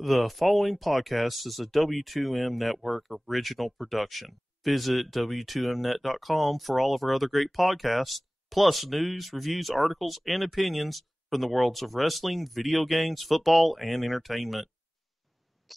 The following podcast is a W2M Network original production. Visit W2Mnet.com for all of our other great podcasts, plus news, reviews, articles, and opinions from the worlds of wrestling, video games, football, and entertainment.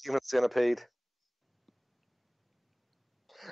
Human Centipede.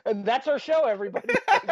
And that's our show, everybody.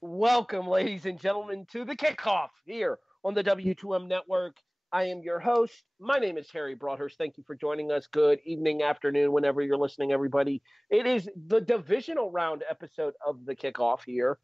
Welcome, ladies and gentlemen, to the kickoff here on the W2M Network. I am your host. My name is Harry Broadhurst. Thank you for joining us. Good evening, afternoon, whenever you're listening, everybody. It is the divisional round episode of the kickoff here.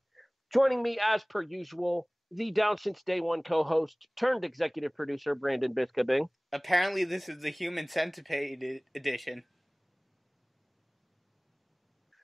Joining me, as per usual, the down since day one co-host turned executive producer Brandon Biskobing. Apparently, this is the Human Centipede edition.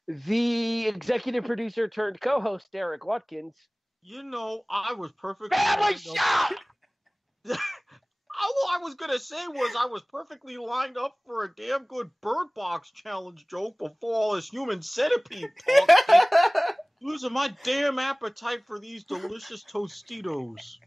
The executive producer turned co-host Derek Watkins. You know, I was perfectly. Family shot. All I was gonna say was I was perfectly lined up for a damn good Bird Box challenge joke before all this human centipede talk. Losing my damn appetite for these delicious Tostitos.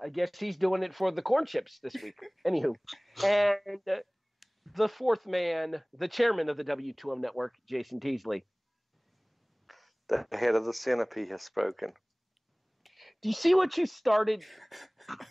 I guess he's doing it for the corn chips this week. Anywho, and uh, the fourth man, the chairman of the W2M network, Jason Teasley. The head of the centipede has spoken. Do you see what you started?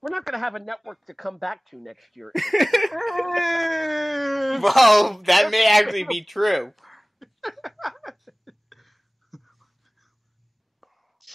We're not going to have a network to come back to next year. well, that may actually be true.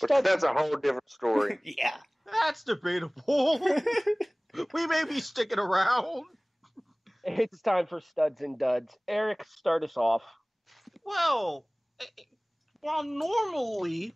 But that's a whole different story. Yeah. That's debatable. we may be sticking around. It's time for studs and duds. Erik, start us off. Well, while normally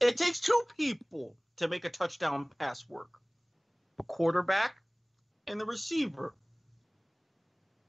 it takes two people to make a touchdown pass work the quarterback and the receiver.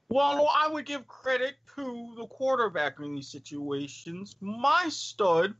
While I would give credit to the quarterback in these situations, my stud,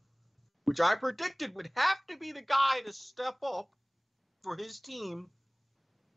which I predicted would have to be the guy to step up for his team,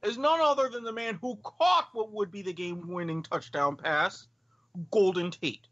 is none other than the man who caught what would be the game winning touchdown pass, Golden Tate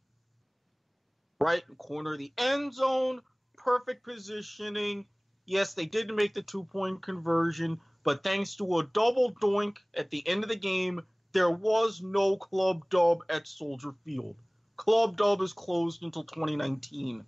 right corner of the end zone, perfect positioning. Yes, they didn't make the two point conversion, but thanks to a double doink at the end of the game, there was no club dub at Soldier Field. Club dub is closed until 2019.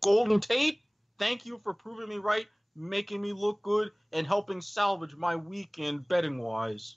Golden Tate, thank you for proving me right, making me look good, and helping salvage my weekend betting wise.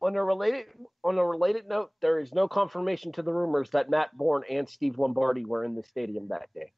On a related on a related note, there is no confirmation to the rumors that Matt Borne and Steve Lombardi were in the stadium that day.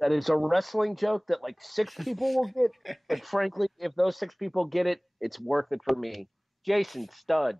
That is a wrestling joke that like six people will get, but frankly, if those six people get it, it's worth it for me. Jason Stud.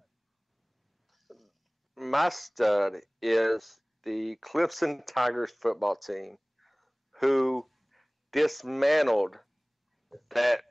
My stud is the Clemson Tigers football team who dismantled that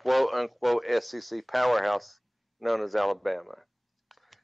quote unquote SEC powerhouse known as Alabama.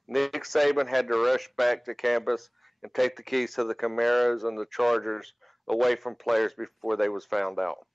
Nick Saban had to rush back to campus and take the keys to the Camaros and the Chargers away from players before they was found out.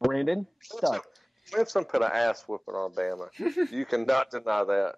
Brandon Stud. Clemson put an ass whooping on Bama. You cannot deny that.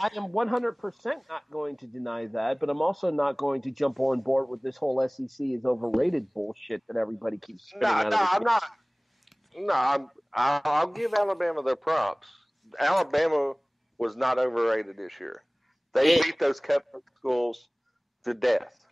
I am 100% not going to deny that, but I'm also not going to jump on board with this whole SEC is overrated bullshit that everybody keeps spitting No, out of no, I'm not. No, I'm, I'll, I'll give Alabama their props. Alabama was not overrated this year. They It- beat those Catholic schools to death.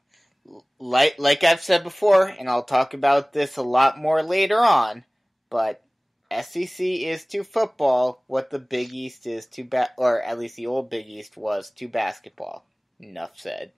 Like like I've said before, and I'll talk about this a lot more later on, but SEC is to football what the Big East is to ba- or at least the old Big East was to basketball. Enough said.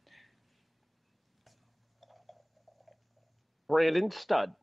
Brandon Stud.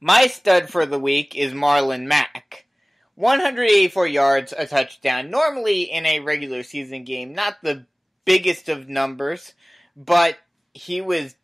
My stud for the week is Marlon Mack. 184 yards, a touchdown. Normally in a regular season game, not the biggest of numbers, but he was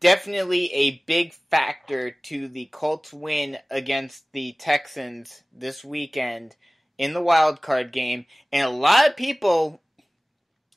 definitely a big factor to the Colts win against the Texans this weekend in the wild card game. And a lot of people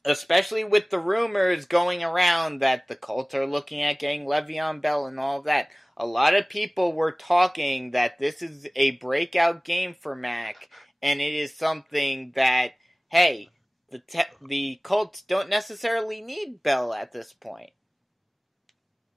especially with the rumors going around that the Colts are looking at getting Le'Veon Bell and all of that. a lot of people were talking that this is a breakout game for Mack, and it is something that, hey, the te- the Colts don't necessarily need Bell at this point.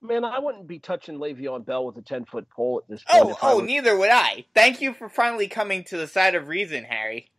Man, I wouldn't be touching Le'Veon Bell with a ten foot pole at this point. Oh, oh, neither would I. Thank you for finally coming to the side of reason, Harry.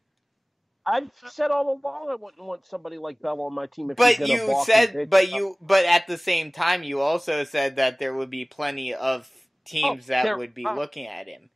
I've said all along I wouldn't want somebody like Bell on my team. If but you said, but you, but at the same time, you also said that there would be plenty of teams oh, that would be uh, looking at him.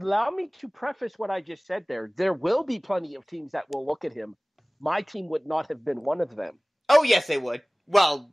Allow me to preface what I just said there. There will be plenty of teams that will look at him. My team would not have been one of them. Oh yes, they would. Well,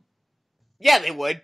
yeah, they would.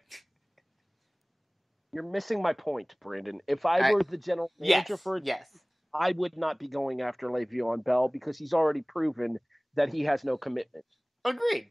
You're missing my point, Brandon. If I, I were the general manager yes, for yes I would not be going after Le'Veon Bell because he's already proven that he has no commitment. Agreed.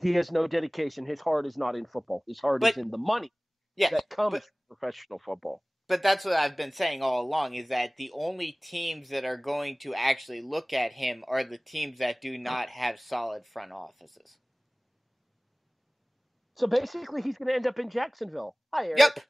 He has no dedication. His heart is not in football. His heart but, is in the money yeah, that comes but, from professional football. But that's what I've been saying all along is that the only teams that are going to actually look at him are the teams that do not have solid front offices. So basically, he's going to end up in Jacksonville. Hi, Erik. Yep.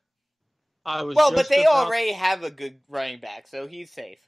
I was well, but they about... already have a good running back, so he's safe.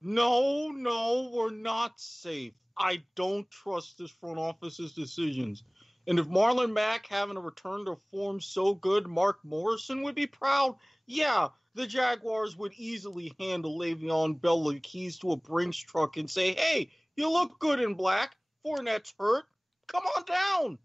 No, no, we're not safe. I don't trust this front office's decisions. And if Marlon Mack having a return to form so good, Mark Morrison would be proud. Yeah, the Jaguars would easily handle Le'Veon Bell the keys to a Brinks truck and say, "Hey, you look good in black. Fournette's hurt. Come on down."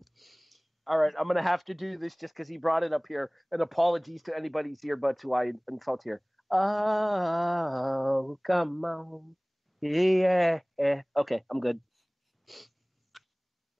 All right, I'm gonna have to do this just because he brought it up here. And apologies to anybody's earbuds who I insult here. Oh, come on, yeah. Okay, I'm good.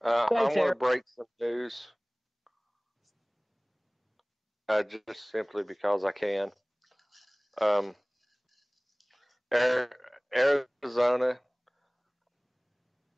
Uh, I want to break some news, uh, just simply because I can. Um, Arizona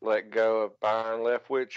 let go of Byron Leftwich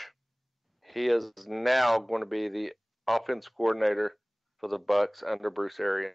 he is now going to be the offense coordinator for the Bucs under Bruce Arians.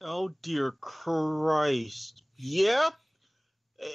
Oh dear Christ! Yep,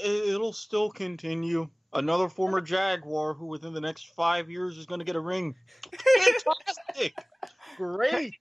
it'll still continue. Another former Jaguar who, within the next five years, is going to get a ring. Fantastic! Great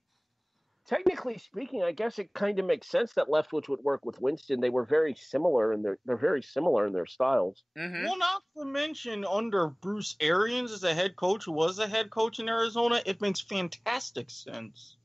technically speaking, I guess it kind of makes sense that Leftwich would work with Winston. They were very similar, and they're they're very similar in their styles. Mm-hmm. Well, not to mention under Bruce Arians as a head coach, who was a head coach in Arizona, it makes fantastic sense.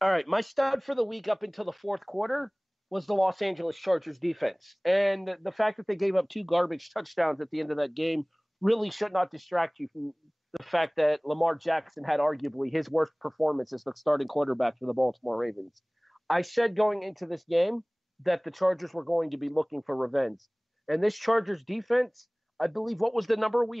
All right, my stud for the week up until the fourth quarter was the Los Angeles Chargers defense, and the fact that they gave up two garbage touchdowns at the end of that game really should not distract you from the fact that Lamar Jackson had arguably his worst performance as the starting quarterback for the Baltimore Ravens. I said going into this game that the Chargers were going to be looking for revenge. And this Chargers defense, I believe, what was the number we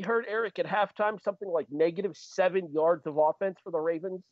heard, Erik, at halftime? Something like negative seven yards of offense for the Ravens.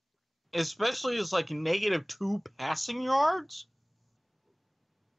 Especially as like negative two passing yards.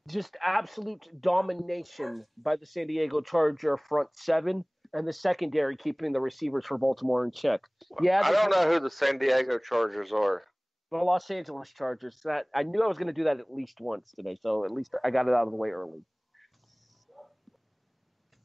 Just absolute domination by the San Diego Charger front seven and the secondary keeping the receivers for Baltimore in check. Yeah, I don't know who the San Diego Chargers are. The Los Angeles Chargers. That I knew I was going to do that at least once today, so at least I got it out of the way early.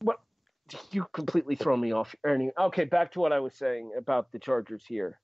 What? You completely throw me off, Ernie. Okay, back to what I was saying about the Chargers here.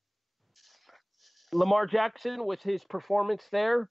Lamar Jackson with his performance there,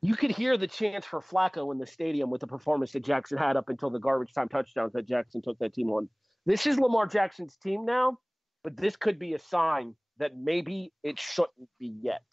you could hear the chants for Flacco in the stadium with the performance that Jackson had up until the garbage time touchdowns that Jackson took that team on. This is Lamar Jackson's team now, but this could be a sign that maybe it shouldn't be yet.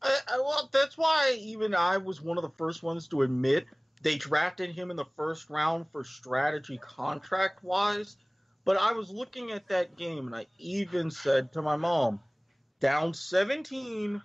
I, I, well, that's why even I was one of the first ones to admit they drafted him in the first round for strategy contract wise. But I was looking at that game and I even said to my mom, down 17,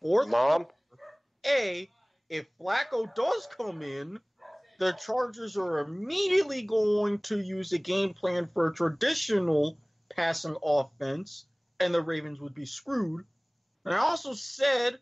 fourth mom. A, if Flacco does come in, the Chargers are immediately going to use a game plan for a traditional passing offense, and the Ravens would be screwed. And I also said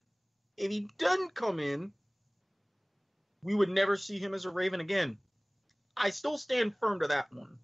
if he doesn't come in, we would never see him as a Raven again. I still stand firm to that one.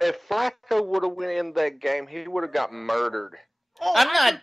If Flacco would have went in that game, he would have got murdered. Oh, I'm I not.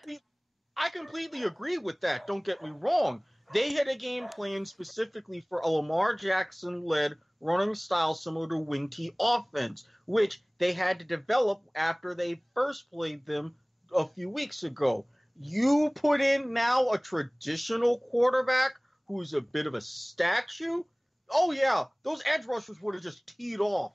I completely agree with that. Don't get me wrong. They had a game plan specifically for a Lamar Jackson led running style similar to Wing T offense, which they had to develop after they first played them a few weeks ago. You put in now a traditional quarterback who's a bit of a statue. Oh yeah, those edge rushers would have just teed off.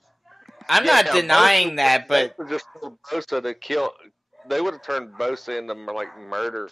I'm Yeah, not yeah, denying Bosa- that, but Bosa just Bosa to kill. They would have turned Bosa into like murder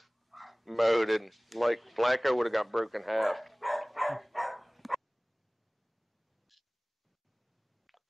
mode, and like Flacco would have got broken half.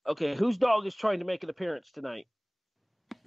Okay, whose dog is trying to make an appearance tonight?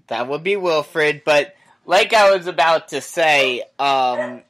That would be Wilfred, but like I was about to say, um,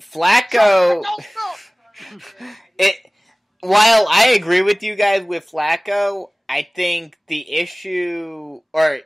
Flacco. It. While I agree with you guys with Flacco, I think the issue, or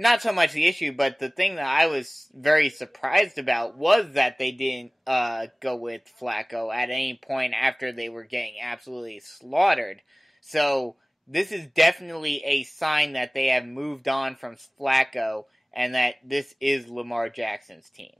not so much the issue, but the thing that I was very surprised about was that they didn't uh, go with Flacco at any point after they were getting absolutely slaughtered. So this is definitely a sign that they have moved on from Flacco and that this is Lamar Jackson's team.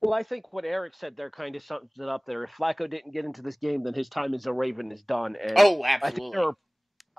Well, I think what Erik said there kind of sums it up there. If Flacco didn't get into this game, then his time as a Raven is done. And Oh, I think absolutely. there are,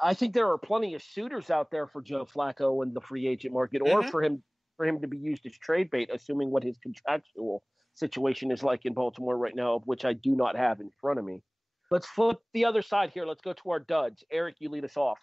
I think there are plenty of suitors out there for Joe Flacco in the free agent market, or Mhm. for him for him to be used as trade bait, assuming what his contractual situation is like in Baltimore right now, of which I do not have in front of me. Let's flip the other side here. Let's go to our duds. Erik, you lead us off.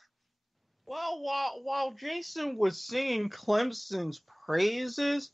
Well, while while Jason was singing Clemson's praises,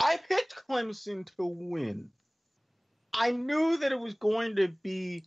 I picked Clemson to win. I knew that it was going to be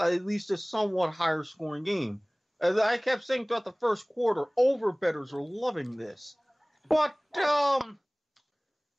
at least a somewhat higher scoring game. I kept saying throughout the first quarter, over betters are loving this. But um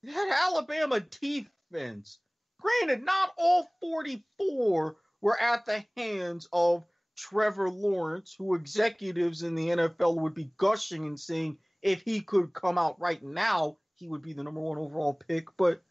that Alabama defense, granted, not all 44 were at the hands of Trevor Lawrence, who executives in the NFL would be gushing and saying if he could come out right now, he would be the number one overall pick. But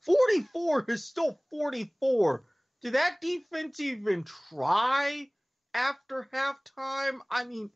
44 is still 44. Did that defense even try after halftime? I mean,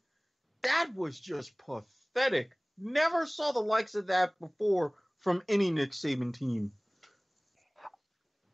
that was just pathetic. Never saw the likes of that before from any Nick Saban team.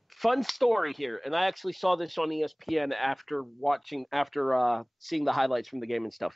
Fun story here, and I actually saw this on E ESPN after watching, after uh, seeing the highlights from the game and stuff.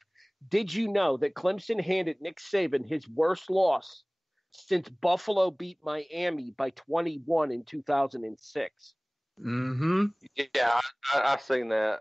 Did you know that Clemson handed Nick Saban his worst loss since Buffalo beat Miami by 21 in 2006? Mm-hmm. Yeah, I, I seen that.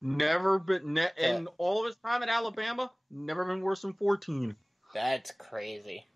Never been, ne- and all of his time at Alabama, never been worse than 14. That's crazy.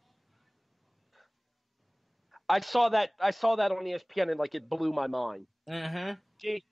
I saw that. I saw that on ESPN, and like it blew my mind. Mm-hmm. J-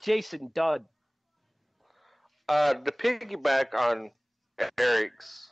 Jason Dud. Uh, to piggyback on Erik's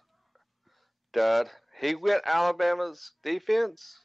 dud, he went Alabama's defense.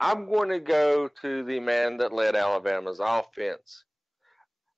I'm going to go to the man that led Alabama's offense,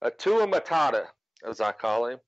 Atua Matata, as I call him,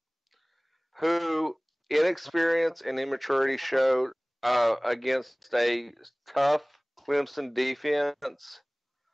who inexperience and immaturity showed uh, against a tough Clemson defense.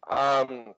Um,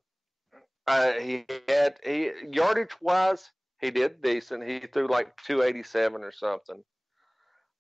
uh, he had he yardage wise, he did decent. He threw like 287 or something.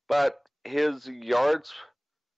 But his yards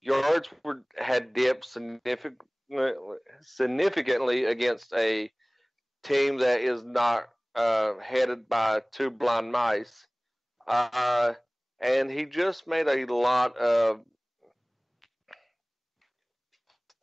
yards were had dipped significantly significantly against a team that is not uh, headed by two blind mice. Uh, and he just made a lot of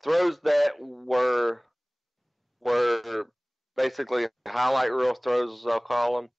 throws that were were basically highlight reel throws, as I'll call them.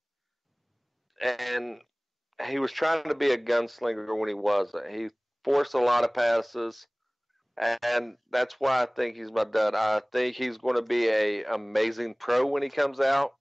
And he was trying to be a gunslinger when he wasn't. He forced a lot of passes, and that's why I think he's my dud. I think he's going to be a amazing pro when he comes out,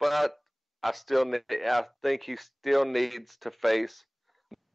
but I still need, I think he still needs to face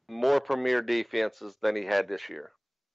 more premier defenses than he had this year.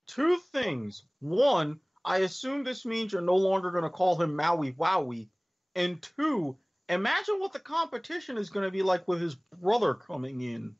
Two things. One, I assume this means you're no longer going to call him Maui Wowie. And two, imagine what the competition is going to be like with his brother coming in.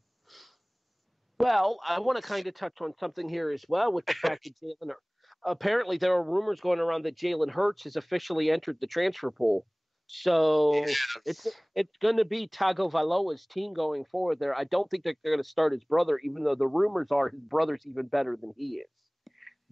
Well, I want to kind of touch on something here as well with the fact that Jalen. Apparently, there are rumors going around that Jalen Hurts has officially entered the transfer pool. So it's it's going to be Tagovailoa's team going forward. There, I don't think that they're going to start his brother, even though the rumors are his brother's even better than he is.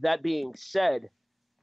That being said,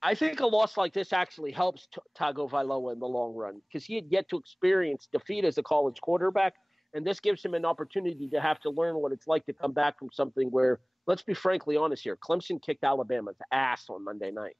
I think a loss like this actually helps T- Tagovailoa in the long run because he had yet to experience defeat as a college quarterback, and this gives him an opportunity to have to learn what it's like to come back from something where, let's be frankly honest here, Clemson kicked Alabama's ass on Monday night.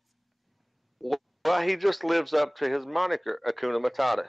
Well, he just lives up to his moniker, Akuna Matata.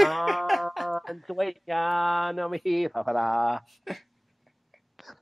Ah,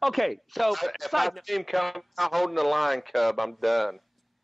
okay, so If side I note. see him come out holding the lion cub, I'm done.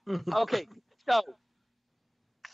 Okay, so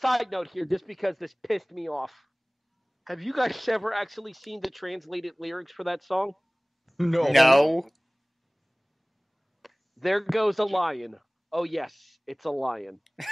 side note here, just because this pissed me off. Have you guys ever actually seen the translated lyrics for that song? no. no. There goes a lion. Oh yes, it's a lion.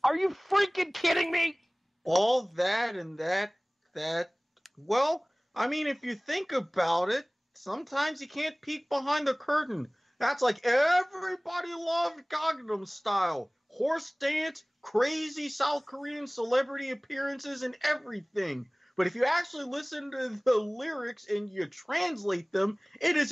Are you freaking kidding me? All that and that, that. Well, I mean, if you think about it, sometimes you can't peek behind the curtain. That's like everybody loved Gangnam Style. Horse dance, crazy South Korean celebrity appearances, and everything. But if you actually listen to the lyrics and you translate them, it is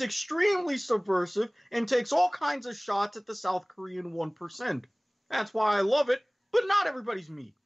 extremely subversive and takes all kinds of shots at the South Korean 1%. That's why I love it, but not everybody's me.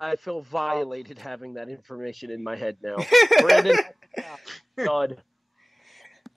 I feel violated having that information in my head now. Brandon, God.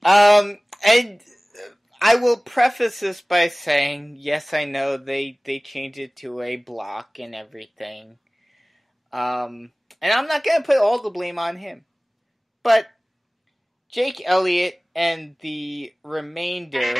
Um, and I will preface this by saying, yes, I know they they changed it to a block and everything. Um, and I'm not gonna put all the blame on him, but Jake Elliott and the remainder.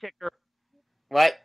Kicker. What?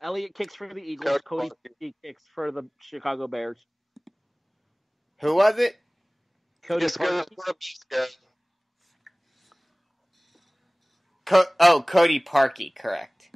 Elliott kicks for the Eagles. Cody Cody kicks for the Chicago Bears. Who was it? Cody Just because Parkey. it's what it's good. Co- oh, Cody Parkey, correct.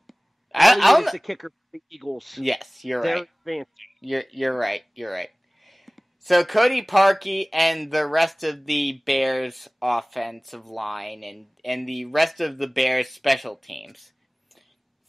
I, I don't is the kicker for the Eagles. Yes, you're They're right. advancing. You're you're right. You're right. So Cody Parkey and the rest of the Bears offensive line and and the rest of the Bears special teams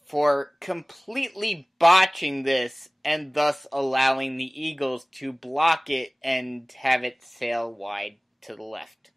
for completely botching this and thus allowing the Eagles to block it and have it sail wide to the left.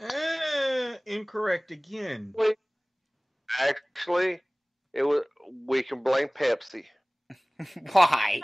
Eh, incorrect again. Actually, it was. We can blame Pepsi. Why?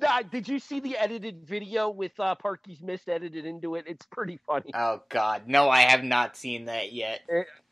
Nah, did you see the edited video with uh, Parkey's miss edited into it? It's pretty funny. Oh God, no! I have not seen that yet.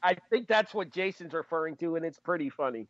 I think that's what Jason's referring to, and it's pretty funny.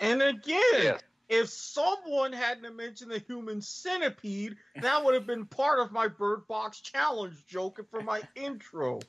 And again, Yes. if someone hadn't mentioned the human centipede, that would have been part of my Bird Box Challenge joke for my intro.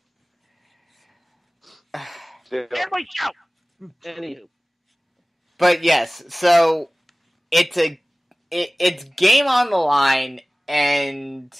Yeah. Family show. Anywho, But yes, so it's a it, it's game on the line, and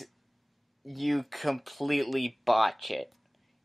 you completely botch it.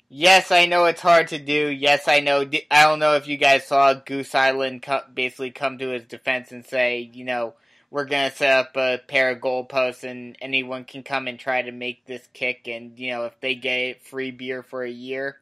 Yes, I know it's hard to do. Yes, I know. I don't know if you guys saw Goose Island co- basically come to his defense and say, you know, we're gonna set up a pair of goalposts, and anyone can come and try to make this kick, and you know, if they get it, free beer for a year.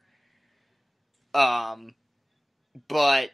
Um, but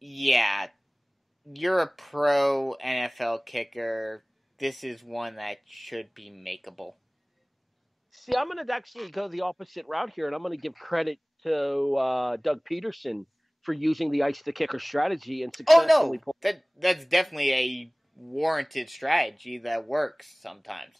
yeah, you're a pro NFL kicker. This is one that should be makeable. see, I'm going to actually go the opposite route here, and I'm going to give credit to uh, Doug Pederson for using the ice the kicker strategy and successfully. Oh no, pull- that that's definitely a warranted strategy that works sometimes.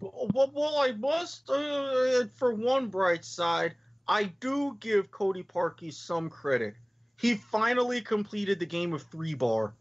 Well, well I must, uh, for one bright side, I do give Cody Parkey some credit. He finally completed the game of three bar.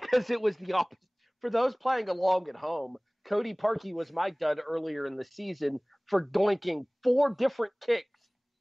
because it was the opposite. For those playing along at home, Cody Parkey was my dud earlier in the season for doinking four different kicks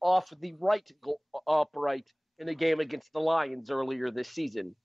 off the right upright in a game against the Lions earlier this season.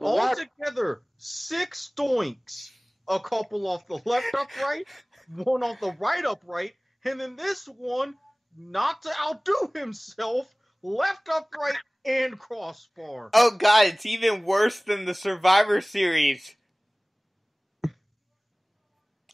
Altogether, six doinks. A couple off the left upright, one off the right upright, and then this one, not to outdo himself, left upright and crossbar. Oh god, it's even worse than the Survivor Series.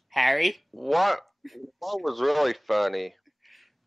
Harry? What what was really funny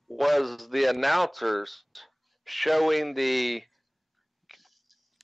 was the announcers showing the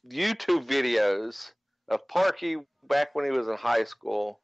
YouTube videos of Parkey back when he was in high school,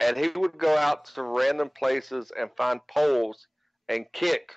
and he would go out to random places and find poles and kick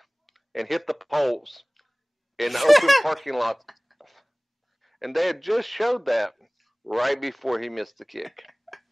and hit the poles in the open parking lot. And they had just showed that right before he missed the kick.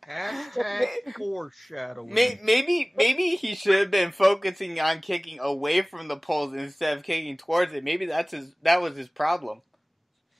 Hashtag foreshadowing. Maybe maybe he should have been focusing on kicking away from the poles instead of kicking towards it. Maybe that's his that was his problem.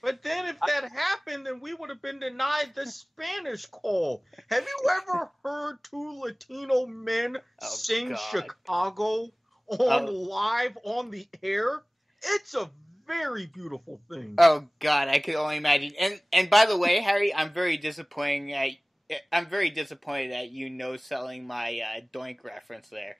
But then if that happened, then we would have been denied the Spanish call. Have you ever heard two Latino men Oh, sing God. Chicago on Oh. live on the air? It's a very beautiful thing. Oh God, I could only imagine. And and by the way, Harry, I'm very disappointed at I'm very disappointed at you no selling my uh, Doink reference there.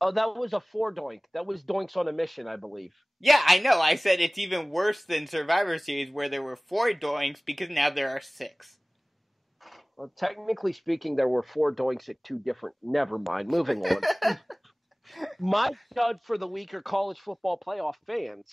Oh, that was a four doink. That was doinks on a mission, I believe. Yeah, I know. I said it's even worse than Survivor Series where there were four Doinks because now there are six. Well, technically speaking, there were four doinks at two different. Never mind. Moving on. My stud for the week are college football playoff fans.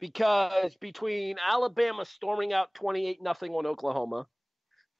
Because between Alabama storming out 28 nothing on Oklahoma,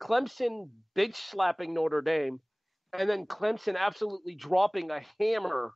Clemson bitch slapping Notre Dame, and then Clemson absolutely dropping a hammer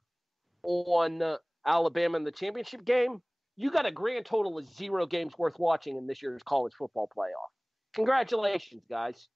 on uh, Alabama in the championship game, you got a grand total of zero games worth watching in this year's college football playoff. Congratulations, guys.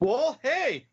Well, hey,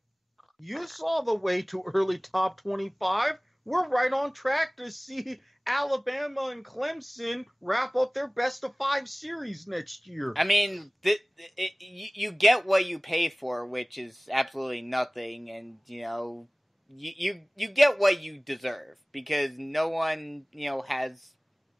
you saw the way to early top 25. We're right on track to see Alabama and Clemson wrap up their best of five series next year. I mean, th- it, you, you get what you pay for, which is absolutely nothing, and you know, you, you you get what you deserve because no one you know has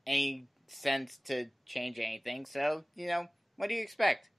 any sense to change anything. So you know, what do you expect?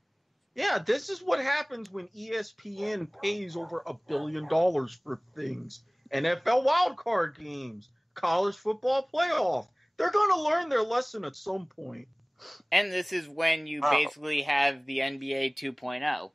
Yeah, this is what happens when E ESPN pays over a billion dollars for things. NFL wildcard games, college football playoff. They're going to learn their lesson at some point. And this is when you Wow. basically have the NBA 2.0.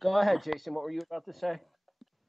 Go ahead, Jason. What were you about to say?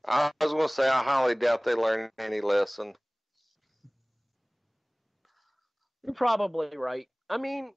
I was going to say I highly doubt they learn any lesson. You're probably right. I mean,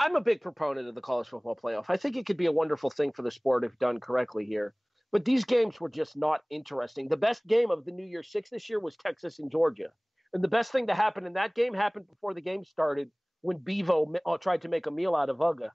I'm a big proponent of the college football playoff. I think it could be a wonderful thing for the sport if done correctly here. But these games were just not interesting. The best game of the New Year Six this year was Texas and Georgia. And the best thing to happen in that game happened before the game started when Bevo uh, tried to make a meal out of Uga.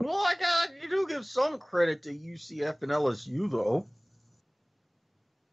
Well, I got you do give some credit to UCF and LSU though.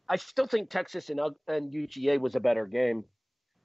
I still think Texas and, and UGA was a better game.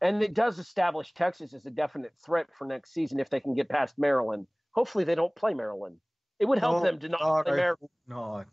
And it does establish Texas as a definite threat for next season if they can get past Maryland. Hopefully, they don't play Maryland. It would help Oh, them to not God, play Maryland. not.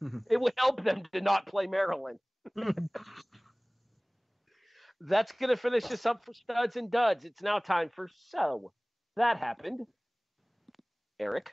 It would help them to not play Maryland. That's going to finish us up for studs and duds. It's now time for so. That happened. Eric.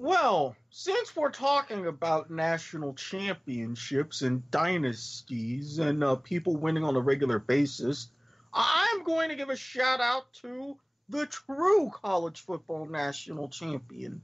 Well, since we're talking about national championships and dynasties and uh, people winning on a regular basis, I'm going to give a shout out to the true college football national champion.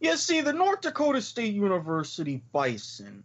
You see, the North Dakota State University Bison,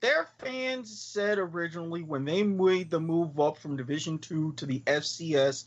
their fans said originally when they made the move up from Division Two to the FCS,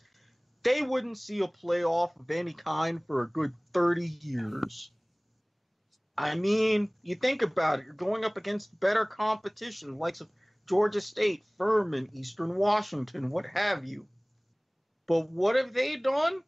they wouldn't see a playoff of any kind for a good 30 years. I mean, you think about it, you're going up against better competition, likes of Georgia State, Furman, Eastern Washington, what have you. But what have they done?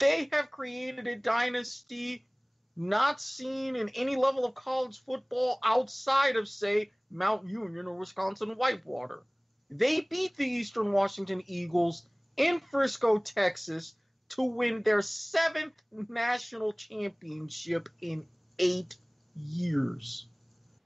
They have created a dynasty not seen in any level of college football outside of, say, Mount Union or Wisconsin Whitewater. They beat the Eastern Washington Eagles in Frisco, Texas, to win their seventh national championship in eight years.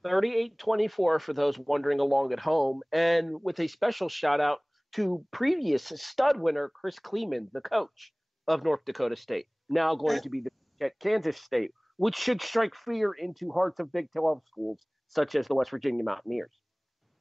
38 24 for those wondering along at home. And with a special shout out to previous stud winner, Chris Klieman, the coach of North Dakota State, now going to be the at Kansas State, which should strike fear into hearts of Big 12 schools such as the West Virginia Mountaineers.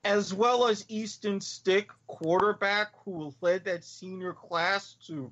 As well as Easton Stick, quarterback who led that senior class to,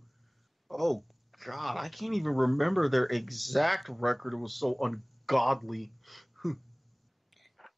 oh God, I can't even remember their exact record. It was so ungodly.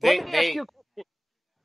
They, Let me they, ask you a question.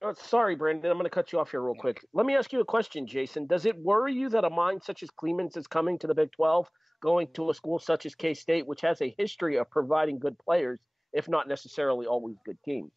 Oh, sorry, Brandon. I'm going to cut you off here real quick. Let me ask you a question, Jason. Does it worry you that a mind such as Klieman's is coming to the Big 12, going to a school such as K State, which has a history of providing good players, if not necessarily always good teams?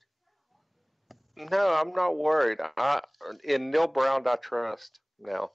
No, I'm not worried. I, in Neal Brown, I trust now.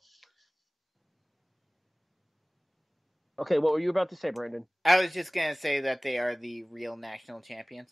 Okay, what were you about to say, Brandon? I was just gonna say that they are the real national champions.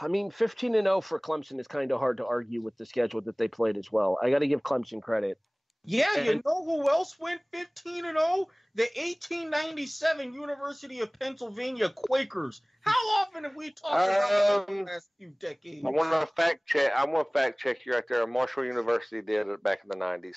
I mean, 15 and 0 for Clemson is kind of hard to argue with the schedule that they played as well. I got to give Clemson credit. Yeah, you know who else went 15 and 0? The 1897 University of Pennsylvania Quakers. How often have we talked about that in Um, the last few decades? I want to fact check. I want to fact check you right there. Marshall University did it back in the '90s.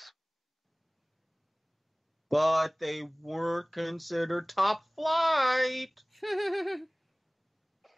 But they weren't considered top flight.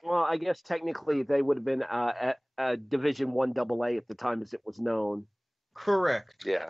Well, I guess technically they would have been uh, at uh, Division One AA at the time as it was known. Correct. Yeah,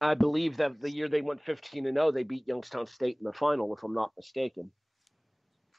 I believe that the year they went 15 and 0, they beat Youngstown State in the final, if I'm not mistaken.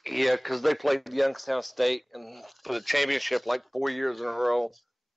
yeah, because they played Youngstown State and for the championship like four years in a row.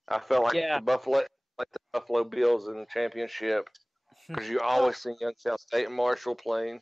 I felt like Yeah. the Buffalo, like the Buffalo Bills in the championship, hmm. because you always see Youngstown State and Marshall playing.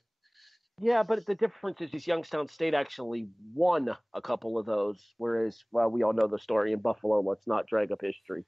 Yeah, but the difference is, is Youngstown State actually won a couple of those, whereas, well, we all know the story in Buffalo. Let's not drag up history.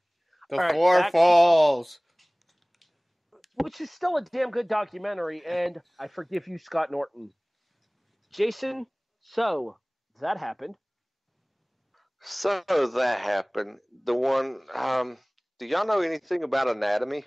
the All right, Four back- Falls. Which is still a damn good documentary. And I forgive you, Scott Norton. Jason, so that happened. So that happened. The one, um, do y'all know anything about anatomy?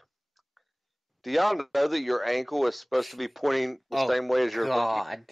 Do y'all know that your ankle is supposed to be pointing the Oh, same way as your God.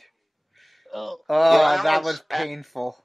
Oh, Oh, Well, that was painful.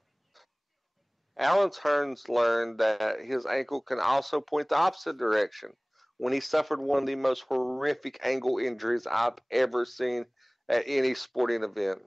Allen Hurns learned that his ankle can also point the opposite direction when he suffered one of the most horrific ankle injuries I've ever seen at any sporting event.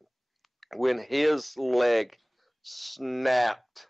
When his leg snapped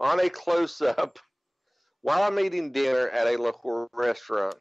on a close up while I'm eating dinner at a local restaurant.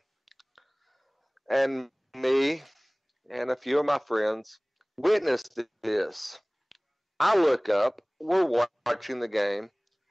And me and a few of my friends witnessed this. I look up, we're watching the game.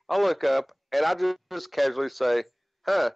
I look up and I just, just casually say, huh,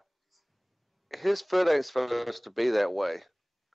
his foot ain't supposed to be that way,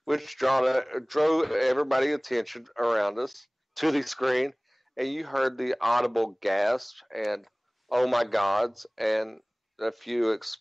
which draw, drove everybody attention around us to the screen. And you heard the audible gasp and oh my gods and a few ex-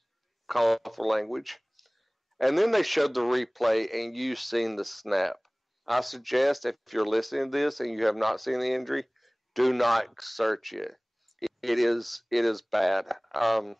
colorful language. And then they showed the replay and you've seen the snap. I suggest if you're listening to this and you have not seen the injury, do not search it it is it is bad. Um,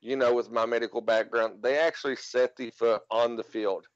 you know, with my medical background, they actually set the foot on the field,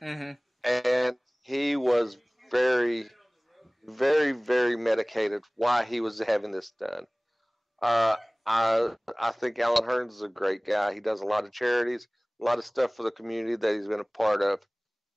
hmm and he was very, very, very medicated. Why he was having this done? Uh, I I think Allen Hurns is a great guy. He does a lot of charities, a lot of stuff for the community that he's been a part of.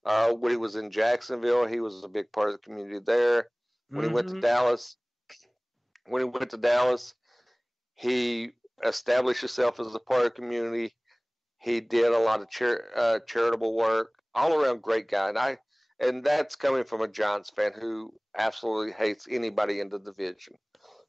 Uh, when he was in Jacksonville, he was a big part of the community there. When he went to Mhm. Dallas, when he went to Dallas, he established himself as a part of the community. He did a lot of char- uh, charitable work, all around great guy, and I, and that's coming from a Giants fan who absolutely hates anybody in the division.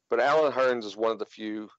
But Allen Hurns is one of the few,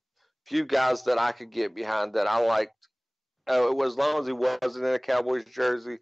few guys that I could get behind that I liked. Uh, it was as long as he wasn't in a Cowboys jersey,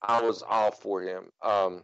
I was all for him. Um,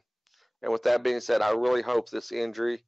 and with that being said, I really hope this injury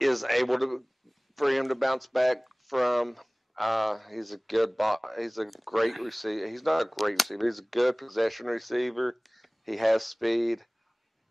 is able to for him to bounce back from. Uh, he's a good, bo- he's a great receiver. He's not a great receiver. He's a good possession receiver. He has speed,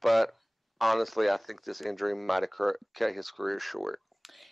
but honestly, I think this injury might have cur- cut his career short.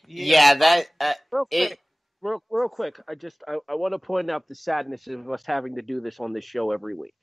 Yeah, that uh, real quick, it. real, real quick. I just I, I want to point out the sadness of us having to do this on this show every week.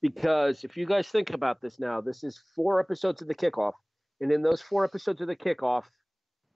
Because if you guys think about this now, this is four episodes of the kickoff, and in those four episodes of the kickoff,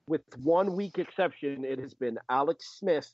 with one week exception, it has been Alex Smith,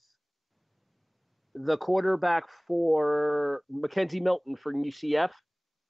the quarterback for McKenzie Milton for UCF,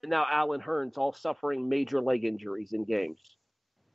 and now Allen Hurns, all suffering major leg injuries in games.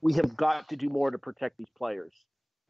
We have got to do more to protect these players.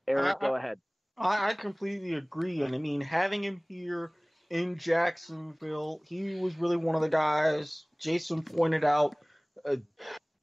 Erik, I- go ahead. I, I completely agree. And I mean, having him here in Jacksonville, he was really one of the guys. Jason pointed out a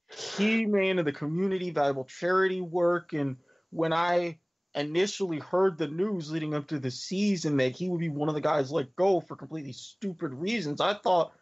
key man of the community, valuable charity work. And when I initially heard the news leading up to the season that he would be one of the guys let go for completely stupid reasons, I thought,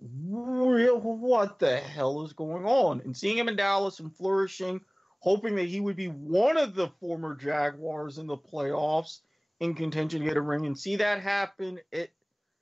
"Real- what the hell is going on? And seeing him in Dallas and flourishing, hoping that he would be one of the former Jaguars in the playoffs in contention to get a ring and see that happen, it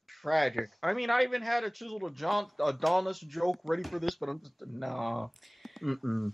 tragic. I mean, I even had a chiseled Adonis joke ready for this, but I'm just nah. Mm-mm.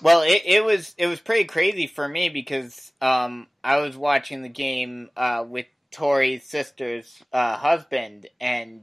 Well, it, it was it was pretty crazy for me because um, I was watching the game uh, with Tori's sister's uh, husband, and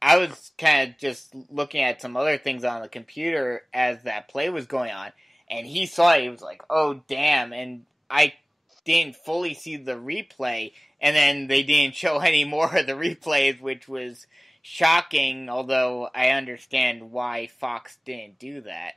I was kind of just looking at some other things on the computer as that play was going on, and he saw it. He was like, "Oh, damn!" And I didn't fully see the replay, and then they didn't show any more of the replays, which was shocking. Although I understand why Fox didn't do that.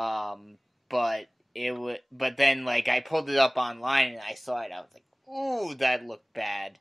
Um, but it would. But then, like, I pulled it up online and I saw it. I was like, "Ooh, that looked bad."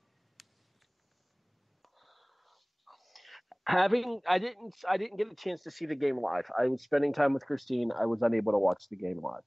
Having I didn't I didn't get a chance to see the game live. I was spending time with Christine. I was unable to watch the game live.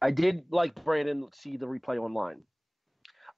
I did like Brandon see the replay online.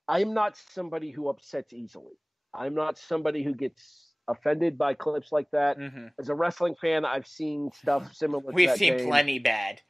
I'm not somebody who upsets easily. I'm not somebody who gets offended by clips like that. Mm-hmm. As a wrestling fan, I've seen stuff similar. We've to that seen game. plenty bad.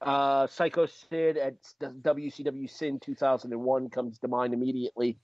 Uh, Psycho Sid at WCW Sin 2001 comes to mind immediately.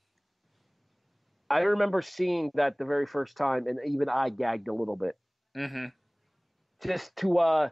I remember seeing that the very first time, and even I gagged a little bit. Mm-hmm. Just to, uh,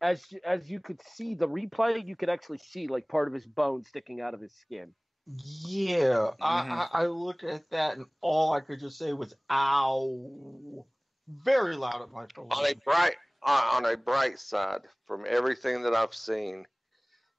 as as you could see the replay, you could actually see like part of his bone sticking out of his skin. Yeah, Mhm. I, I I looked at that and all I could just say was "ow," very loud at my phone. on a bright uh, on a bright side from everything that I've seen,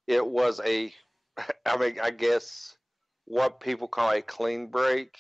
it was a I mean I guess what people call a clean break,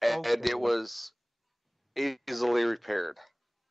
and Okay. it was easily repaired.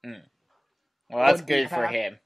Well, that's On good for behalf- him.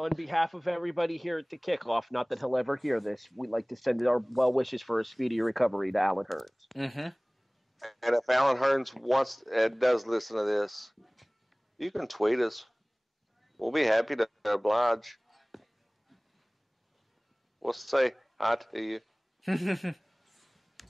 On behalf of everybody here at the kickoff, not that he'll ever hear this, we'd like to send our well wishes for a speedy recovery to Allen Hurns. Mm-hmm. And if Allen Hurns wants and does listen to this, you can tweet us. We'll be happy to oblige. We'll say hi to you.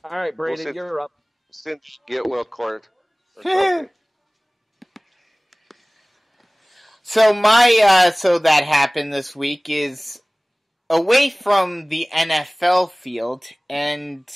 All right, Brandon, sit- you're up. Since get well card. or something. So my uh so that happened this week is away from the NFL field and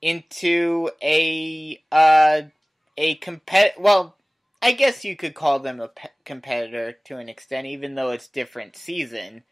into a uh a compet well I guess you could call them a pe- competitor to an extent even though it's different season.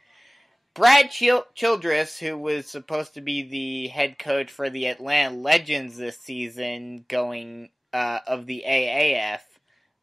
Brad Chil- Childress, who was supposed to be the head coach for the Atlanta Legends this season, going uh, of the AAF,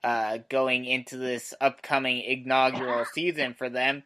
uh, going into this upcoming inaugural season for them,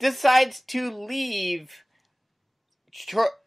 decides to leave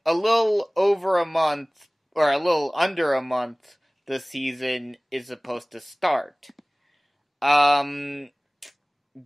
a little over a month, or a little under a month, the season is supposed to start. Um,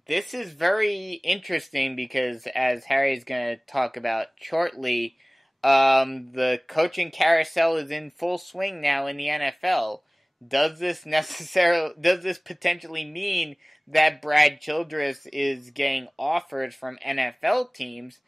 this is very interesting because, as Harry's going to talk about shortly, um, the coaching carousel is in full swing now in the NFL does this necessarily does this potentially mean that Brad Childress is getting offers from NFL teams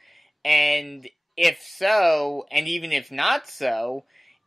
and if so and even if not so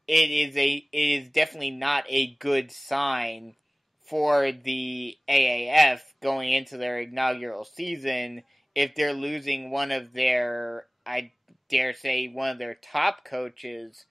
it is a it is definitely not a good sign for the AAF going into their inaugural season if they're losing one of their I dare say one of their top coaches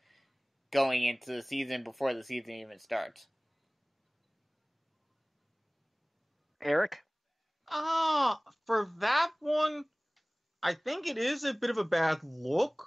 going into the season before the season even starts. Erik? Ah, for that one, I think it is a bit of a bad look,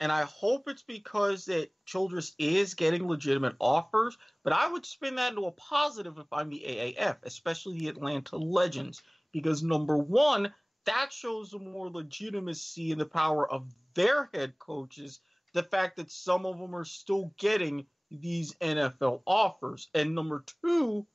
and I hope it's because that Childress is getting legitimate offers. But I would spin that into a positive if I'm the AAF, especially the Atlanta Legends, because number one, that shows a more legitimacy and the power of their head coaches. The fact that some of them are still getting these NFL offers, and number two,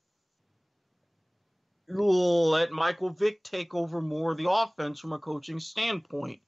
let Michael Vick take over more of the offense from a coaching standpoint.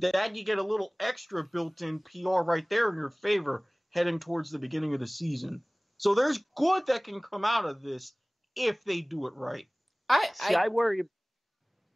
That you get a little extra built-in PR right there in your favor heading towards the beginning of the season. So there's good that can come out of this if they do it right. I, See, I, worry.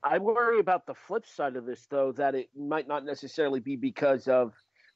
I worry about the flip side of this, though, that it might not necessarily be because of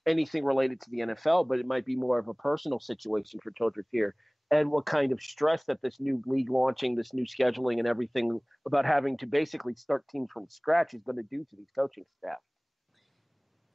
anything related to the NFL, but it might be more of a personal situation for Childress here, and what kind of stress that this new league launching, this new scheduling, and everything about having to basically start teams from scratch is going to do to these coaching staff.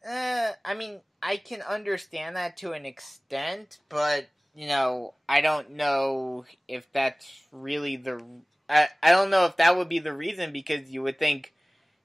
Uh, I mean, I can understand that to an extent, but you know, I don't know if that's really the. I, I don't know if that would be the reason because you would think,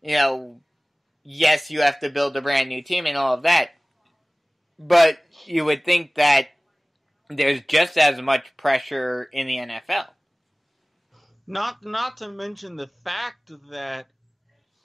you know, yes, you have to build a brand new team and all of that, but you would think that there's just as much pressure in the NFL. Not not to mention the fact that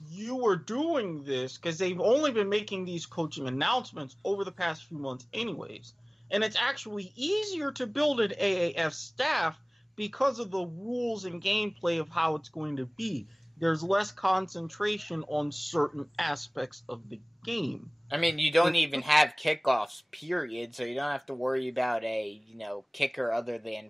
you were doing this because they've only been making these coaching announcements over the past few months, anyways. And it's actually easier to build an AAF staff because of the rules and gameplay of how it's going to be. There's less concentration on certain aspects of the game. I mean, you don't even have kickoffs, period, so you don't have to worry about a, you know, kicker other than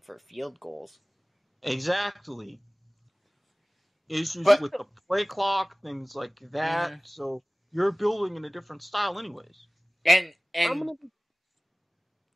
for field goals. Exactly. Issues But- with the play clock, things like that. Mhm. So you're building in a different style, anyways. And I'm and gonna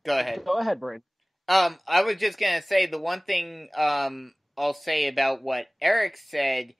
go ahead. go ahead, Brandon. Um, I was just gonna say the one thing um I'll say about what Erik said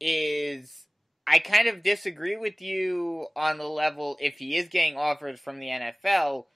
is I kind of disagree with you on the level if he is getting offers from the NFL.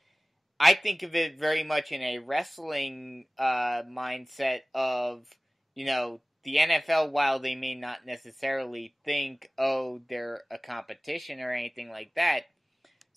I think of it very much in a wrestling uh, mindset of, you know, the NFL, while they may not necessarily think, oh, they're a competition or anything like that,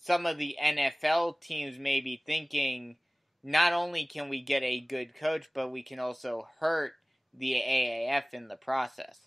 some of the NFL teams may be thinking, not only can we get a good coach, but we can also hurt the AAF in the process.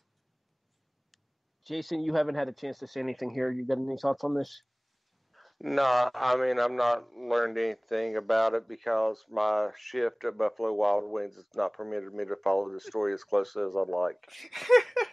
Jason, you haven't had a chance to say anything here. You got any thoughts on this? No, I mean I've not learned anything about it because my shift at Buffalo Wild Wings has not permitted me to follow the story as closely as I'd like.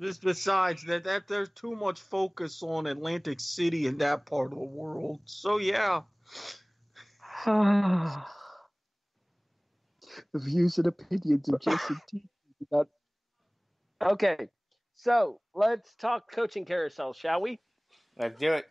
This besides that, that there's too much focus on Atlantic City and that part of the world. So yeah. the views and opinions of Jason T. Okay, so let's talk coaching carousel, shall we? Let's do it.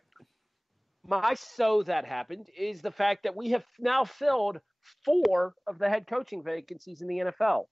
My so that happened is the fact that we have now filled four of the head coaching vacancies in the NFL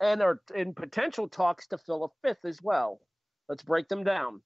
and are in potential talks to fill a fifth as well. Let's break them down.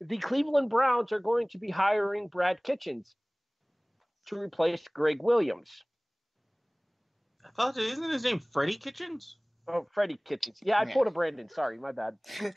The Cleveland Browns are going to be hiring Brad Kitchens to replace Gregg Williams. I thought isn't his name Freddie Kitchens? Oh, Freddie Kitchens. Yeah, I Yeah. pulled a Brandon. Sorry, my bad.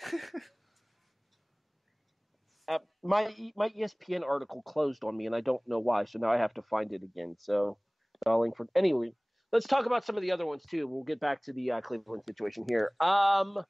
Uh, my my ESPN article closed on me, and I don't know why. So now I have to find it again. So, calling for anyway. Let's talk about some of the other ones too. We'll get back to the uh, Cleveland situation here. Um,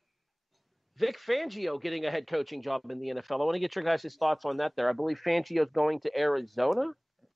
Vic Fangio getting a head coaching job in the NFL. I want to get your guys' thoughts on that. There, I believe Fangio's going to Arizona.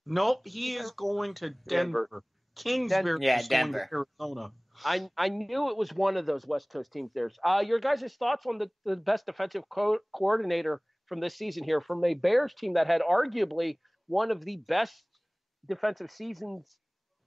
Nope, he is going to Denver. Denver. Kingsbury Yeah, is going Denver. to Arizona. I I knew it was one of those West Coast teams. There's uh, your guys' thoughts on the, the best defensive co- coordinator from this season here from a Bears team that had arguably one of the best defensive seasons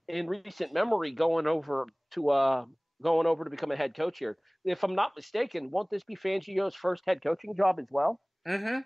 in recent memory, going over to uh going over to become a head coach here. If I'm not mistaken, won't this be Fangio's first head coaching job as well? mm-hmm.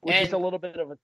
Which is a little bit of a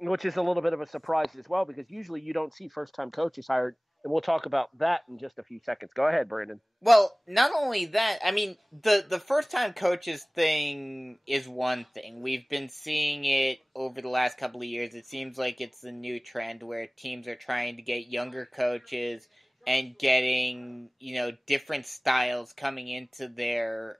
which is a little bit of a surprise as well because usually you don't see first time coaches hired and we'll talk about that in just a few seconds. Go ahead, Brandon. Well, not only that, I mean, the the first time coaches thing is one thing. We've been seeing it over the last couple of years. It seems like it's the new trend where teams are trying to get younger coaches and getting, you know, different styles coming into their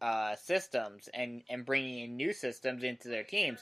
uh, systems and and bringing in new systems into their teams.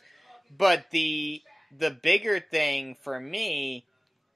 But the the bigger thing for me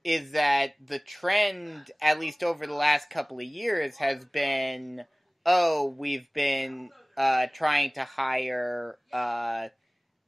is that the trend, at least over the last couple of years, has been oh, we've been uh, trying to hire uh,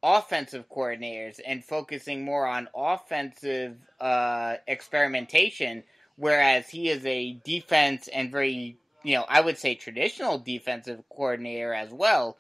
offensive coordinators and focusing more on offensive uh, experimentation, whereas he is a defense and very, you know, I would say traditional defensive coordinator as well.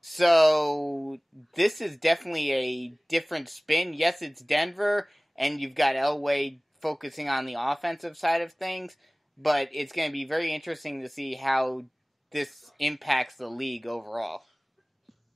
So this is definitely a different spin. Yes, it's Denver, and you've got Elway focusing on the offensive side of things, but it's going to be very interesting to see how this impacts the league overall.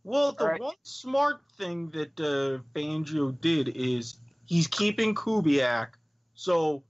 Well, the All right. one smart thing that uh, Fangio did is he's keeping Kubiak, so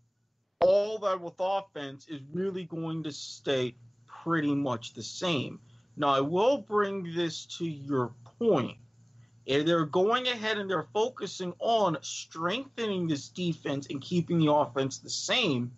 all that with offense is really going to stay pretty much the same. Now, I will bring this to your point. If they're going ahead and they're focusing on strengthening this defense and keeping the offense the same,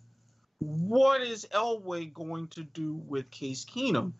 what is Elway going to do with Case Keenum?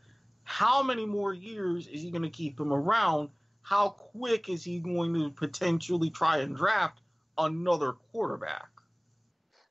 How many more years is he going to keep him around? How quick is he going to potentially try and draft another quarterback?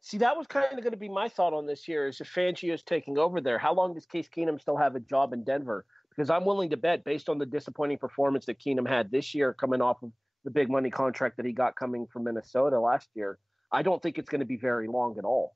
See, that was kind of going to be my thought on this year is if Fangio's taking over there, how long does Case Keenum still have a job in Denver? Because I'm willing to bet, based on the disappointing performance that Keenum had this year, coming off of the big money contract that he got coming from Minnesota last year, I don't think it's going to be very long at all.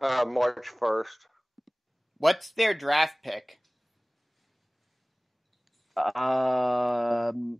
Uh, March 1st. What's their draft pick? Um,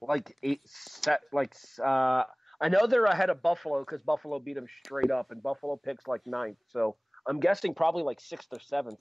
like eight set, like uh, I know they're ahead of Buffalo because Buffalo beat them straight up, and Buffalo picks like ninth. So I'm guessing probably like sixth or seventh.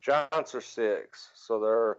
Giants are six, so they're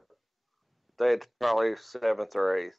they'd probably seventh or eighth.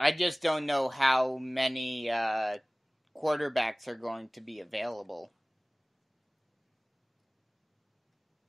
I just don't know how many uh, quarterbacks are going to be available.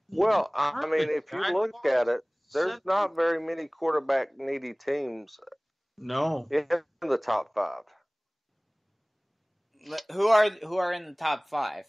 Well, I mean, if you look at it, there's not very many quarterback needy teams No. in the top five. Who are who are in the top five?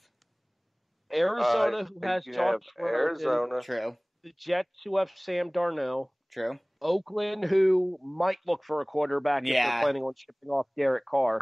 Arizona, Uh, who has you Josh Arizona. True, the Jets, who have Sam Darnold, true. Oakland, who might look for a quarterback if they're planning on shipping off Derek Carr.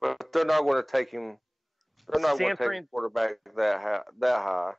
But they're not going to take him. They're not going to take Fran- a quarterback that high, that high.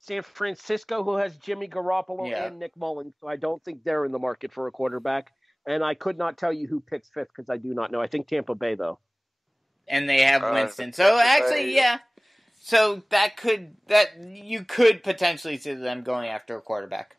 San Francisco, who has Jimmy Garoppolo Yeah. and Nick Mullens, so I don't think they're in the market for a quarterback. And I could not tell you who picks fifth because I do not know. I think Tampa Bay, though. And they have Uh, Winston. So actually, Bay. yeah. So that could that you could potentially see them going after a quarterback.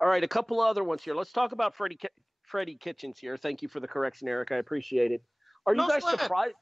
All right, a couple other ones here. Let's talk about Freddie Ki- Freddie Kitchens here. Thank you for the correction, Erik. I appreciate it. Are you No guys sweat. surprised?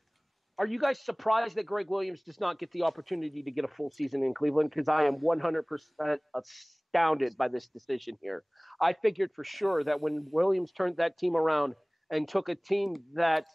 Are you guys surprised that Gregg Williams does not get the opportunity to get a full season in Cleveland? Because I am 100% astounded by this decision here. I figured for sure that when Williams turned that team around and took a team that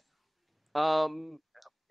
um,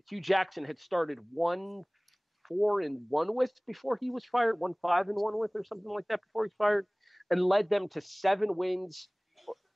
Hue Jackson had started one four and one with before he was fired, one five and one with, or something like that before he was fired, and led them to seven wins,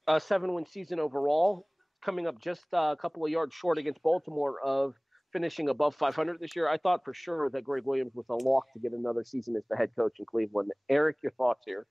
a seven win season overall, coming up just uh, a couple of yards short against Baltimore of finishing above 500 this year. I thought for sure that Gregg Williams was a lock to get another season as the head coach in Cleveland. Erik, your thoughts here?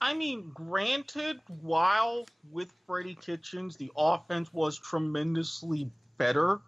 I mean, granted, while with Freddie Kitchens, the offense was tremendously better,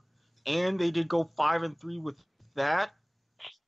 and they did go five and three with that.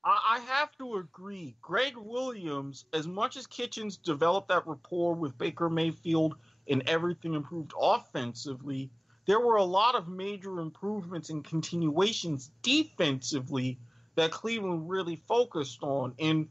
I, I have to agree. Gregg Williams, as much as Kitchens developed that rapport with Baker Mayfield and everything improved offensively, there were a lot of major improvements and continuations defensively that Cleveland really focused on. And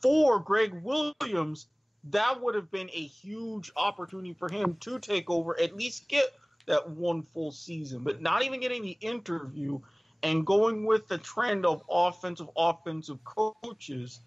for Gregg Williams, that would have been a huge opportunity for him to take over, at least get that one full season, but not even getting the interview and going with the trend of offensive offensive coaches.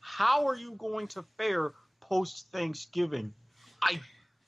How are you going to fare post Thanksgiving? I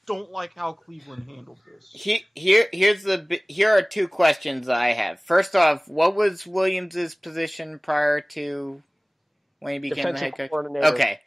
don't like how Cleveland handled this. He, here, here's the here are two questions I have. First off, what was Williams's position prior to when he became the head coach? Okay,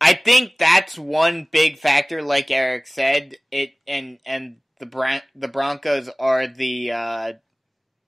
I think that's one big factor. Like Erik said, it and and the Bron- the Broncos are the uh,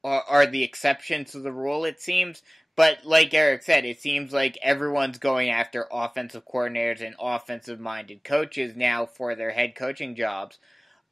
are, are the exception to the rule. It seems. But like Erik said, it seems like everyone's going after offensive coordinators and offensive minded coaches now for their head coaching jobs.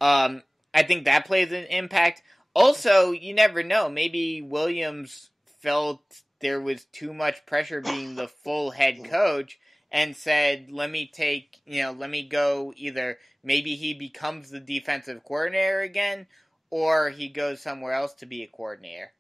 Um, I think that plays an impact. Also, you never know. Maybe Williams felt there was too much pressure being the full head coach and said, let me take, you know, let me go either maybe he becomes the defensive coordinator again or he goes somewhere else to be a coordinator.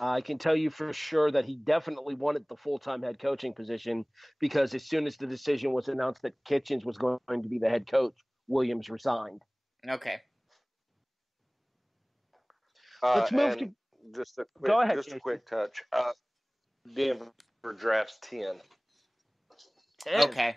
I can tell you for sure that he definitely wanted the full time head coaching position because as soon as the decision was announced that Kitchens was going to be the head coach, Williams resigned. Okay. Uh, Let's move to. just a quick, Go ahead, just Jason. a quick touch. Uh, Denver drafts ten. Ten. Okay.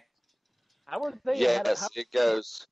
How are they? ahead of- Yes, it goes.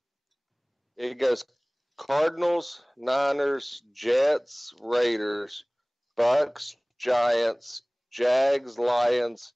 It goes Cardinals, Niners, Jets, Raiders, Bucs, Giants, Jags, Lions,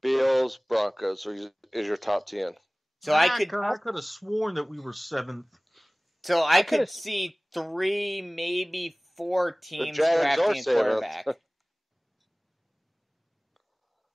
Bills, Broncos are, your- is your top ten. So I could I could have sworn that we were seventh. so I could could've- see three, maybe four teams drafting a quarterback.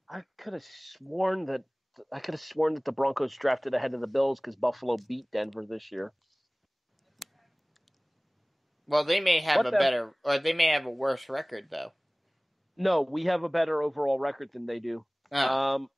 I could have sworn that I could have sworn that the Broncos drafted ahead of the Bills because Buffalo beat Denver this year. Well, they may have What a the- better, or they may have a worse record though. No, we have a better overall record than they do. Ah, Um,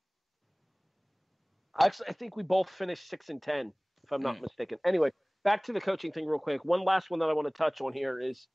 actually, I think we both finished six and ten, if I'm not Hmm. mistaken. Anyway, back to the coaching thing, real quick. One last one that I want to touch on here is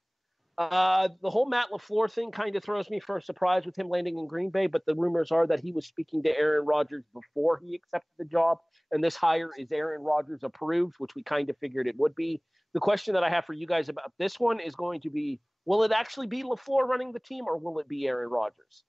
uh, the whole Matt LaFleur thing. Kind of throws me for a surprise with him landing in Green Bay, but the rumors are that he was speaking to Aaron Rodgers before he accepted the job, and this hire is Aaron Rodgers approved, which we kind of figured it would be. The question that I have for you guys about this one is going to be: Will it actually be LaFleur running the team, or will it be Aaron Rodgers?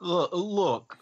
Look, look,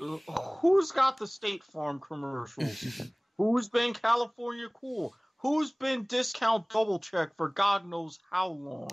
who's got the State Farm commercials? who's been California cool? Who's been discount double check for God knows how long?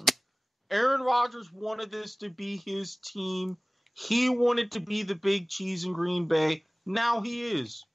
Aaron Rodgers wanted this to be his team. He wanted to be the big cheese in Green Bay. Now he is.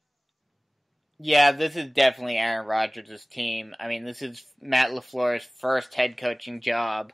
yeah, this is definitely Aaron Rodgers' team. I mean, this is Matt LaFleur's first head coaching job.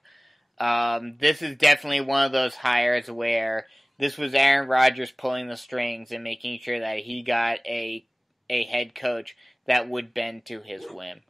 Um, this is definitely one of those hires where this was Aaron Rodgers pulling the strings and making sure that he got a a head coach that would bend to his whim.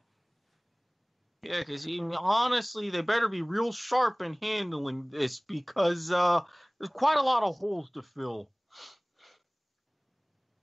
Yeah, because honestly, they better be real sharp in handling this because uh, there's quite a lot of holes to fill.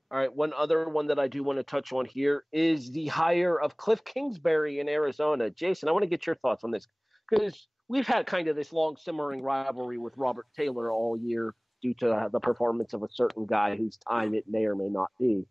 All right, one other one that I do want to touch on here is the hire of Cliff Kingsbury in Arizona. Jason, I want to get your thoughts on this because we've had kind of this long simmering rivalry with Robert Taylor all year due to the performance of a certain guy whose time it may or may not be.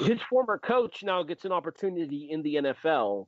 His former coach now gets an opportunity in the NFL.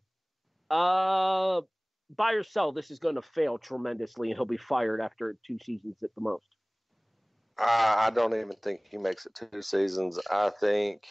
Uh, buy or sell, this is going to fail tremendously, and he'll be fired after two seasons at the most. I, I don't even think he makes it two seasons. I think,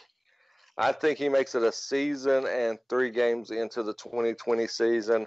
I think he makes it a season and three games into the 2020 season,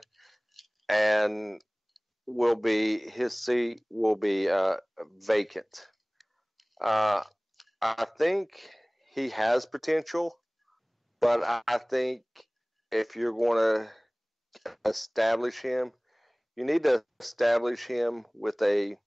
and will be his seat will be uh, vacant. Uh, I think he has potential, but I, I think if you're going to establish him, you need to establish him with a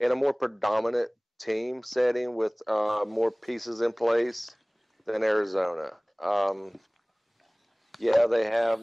in a more predominant team setting with uh, more pieces in place than Arizona. Um, yeah, they have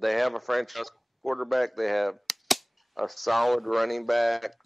they have a franchise quarterback. They have a solid running back,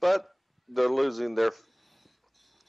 but they're losing their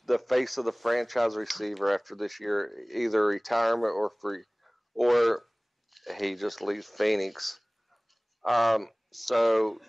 the face of the franchise receiver after this year, either retirement or free, or he just leaves Phoenix. Um, so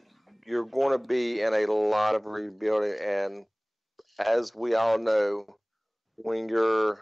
you're going to be in a lot of rebuilding, and as we all know, when you're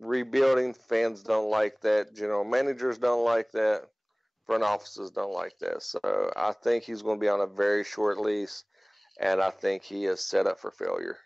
rebuilding, fans don't like that, general managers don't like that, front offices don't like that. So I think he's going to be on a very short lease, and I think he is set up for failure.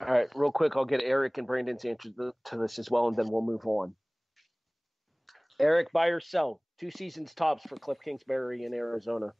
All right, real quick, I'll get Erik and Brandon's answer to to this as well, and then we'll move on. Erik, buy or sell? Two seasons tops for Cliff Kingsbury in Arizona.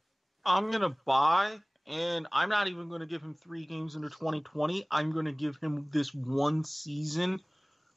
I'm gonna buy, and I'm not even gonna give him three games into 2020. I'm gonna give him this one season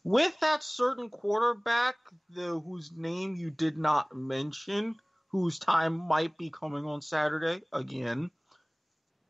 with that certain quarterback, the whose name you did not mention, whose time might be coming on Saturday again.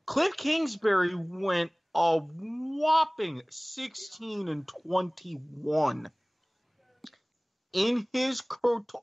Cliff Kingsbury went a whopping 16 and 21 in his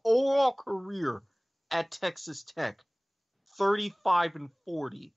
overall career at Texas Tech. 35 and 40.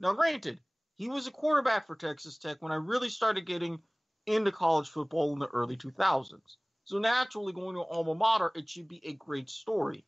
Now, granted, he was a quarterback for Texas Tech when I really started getting into college football in the early 2000s. So, naturally, going to alma mater, it should be a great story.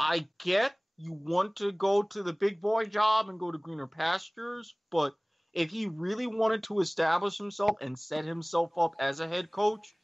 I get you want to go to the big boy job and go to greener pastures, but if he really wanted to establish himself and set himself up as a head coach,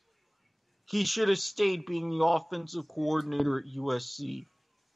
he should have stayed being the offensive coordinator at USC.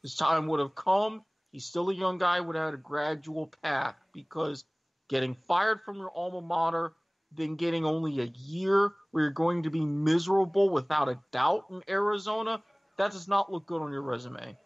His time would have come. He's still a young guy, would have had a gradual path because getting fired from your alma mater, then getting only a year where you're going to be miserable without a doubt in Arizona, that does not look good on your resume.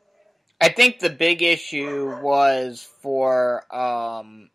I think the big issue was for um,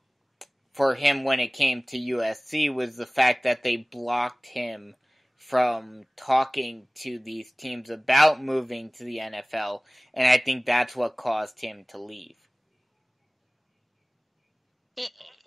for him when it came to USC was the fact that they blocked him from talking to these teams about moving to the NFL, and I think that's what caused him to leave.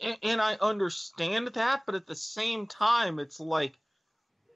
and, and I understand that, but at the same time, it's like,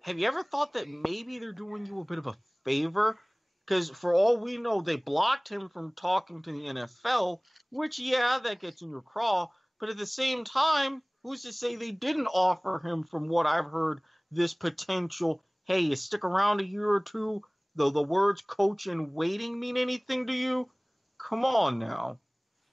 have you ever thought that maybe they're doing you a bit of a favor? Because for all we know, they blocked him from talking to the NFL, which, yeah, that gets in your craw. But at the same time, who's to say they didn't offer him, from what I've heard, this potential, hey, you stick around a year or two, though the words coach and waiting mean anything to you? Come on now.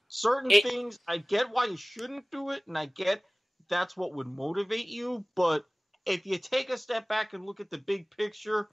Certain It- things, I get why you shouldn't do it, and I get that's what would motivate you, but if you take a step back and look at the big picture,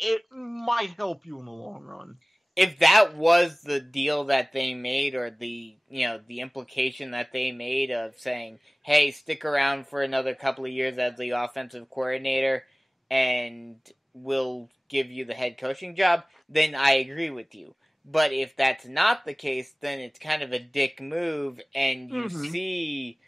it might help you in the long run. If that was the deal that they made or the you know the implication that they made of saying hey stick around for another couple of years as the offensive coordinator and we'll give you the head coaching job then i agree with you but if that's not the case then it's kind of a dick move and you Mhm. see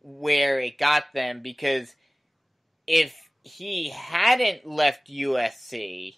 where it got them because if he hadn't left usc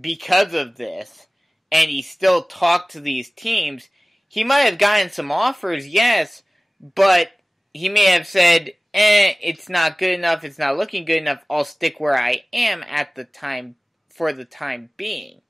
because of this and he still talked to these teams, he might have gotten some offers, yes, but he may have said, eh, it's not good enough, it's not looking good enough, I'll stick where I am at the time for the time being.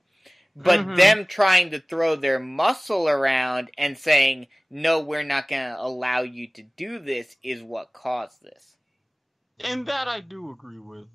But Mhm. them trying to throw their muscle around and saying, no, we're not going to allow you to do this is what caused this. And that I do agree with.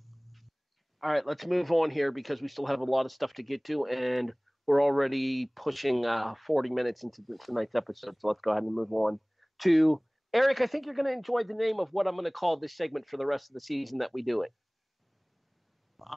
All right, let's move on here because we still have a lot of stuff to get to, and we're already pushing uh, 40 minutes into the- tonight's episode. So let's go ahead and move on to Eric. I think you're going to enjoy the name of what I'm going to call this segment for the rest of the season that we do it.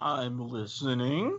I'm listening.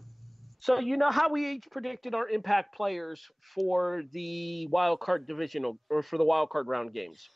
So you know how we each predicted our impact players for the wild card divisional or for the wild card round games.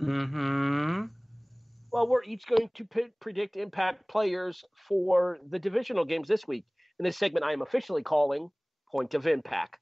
Mm-hmm. Well, we're each going to p- predict impact players for the divisional games this week. In this segment, I am officially calling Point of Impact.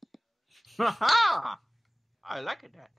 Ha I like it that.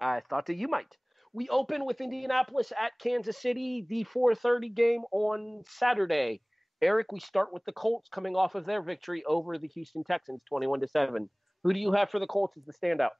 I thought that you might. We open with Indianapolis at Kansas City, the 4:30 game on Saturday. Erik, we start with the Colts coming off of their victory over the Houston Texans, 21 to seven. Who do you have for the Colts as the standout?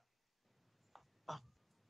Uh,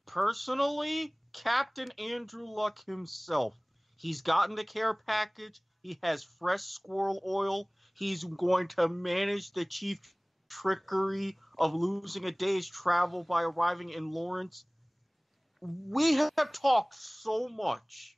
personally, Captain Andrew Luck himself. He's gotten the care package. He has fresh squirrel oil. He's going to manage the chief trickery of losing a day's travel by arriving in Lawrence. We have talked so much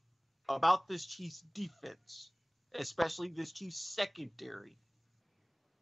about this Chiefs defense, especially this Chiefs secondary.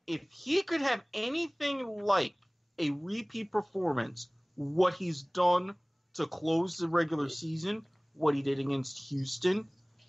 If he could have anything like a repeat performance, what he's done to close the regular season, what he did against Houston,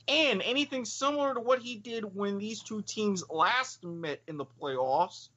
and anything similar to what he did when these two teams last met in the playoffs,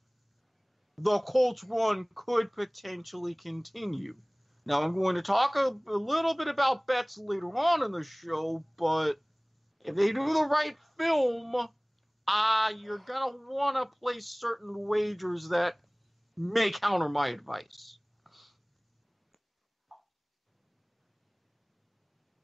the Colts run could potentially continue. Now, I'm going to talk a, a little bit about bets later on in the show, but if they do the right film, uh, you're going to want to place certain wagers that may counter my advice.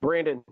Brandon.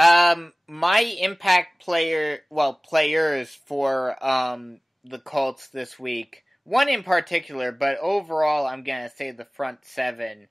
Um, my impact player, well, players for um the Colts this week. One in particular, but overall, I'm gonna say the front seven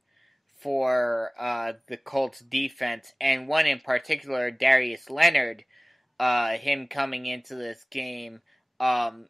for uh the Colts defense, and one in particular, Darius Leonard. Uh, him coming into this game. Um,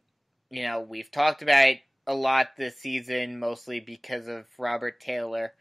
you know, we've talked about it a lot this season, mostly because of Robert Taylor,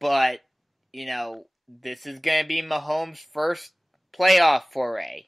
but you know, this is going to be Mahomes' first playoff foray.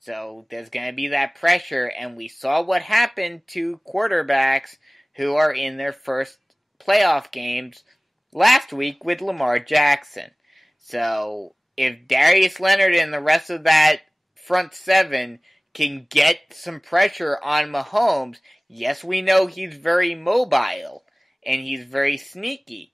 So there's going to be that pressure, and we saw what happened to quarterbacks who are in their first playoff games last week with Lamar Jackson. So if Darius Leonard and the rest of that front seven can get some pressure on Mahomes, yes, we know he's very mobile and he's very sneaky.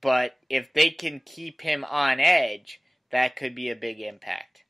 But if they can keep him on edge, that could be a big impact.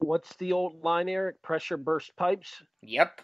What's the old line, Erik? Pressure burst pipes. Yep.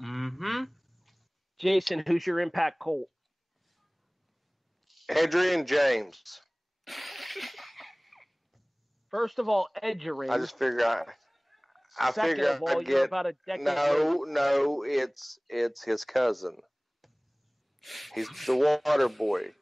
Mm-hmm. Jason, who's your impact Colt? Adrian James. First of all, Edgerrin. I just figure I, I Second figure of all, I'd you're get. about a decade. No, no, it's it's his cousin. He's the water boy.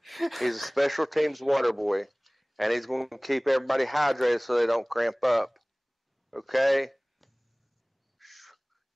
He's a special teams water boy, and he's going to keep everybody hydrated so they don't cramp up. Okay.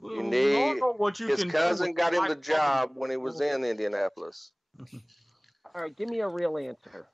You need- what you His can cousin got him the job when he was in Indianapolis. All right, give me a real answer.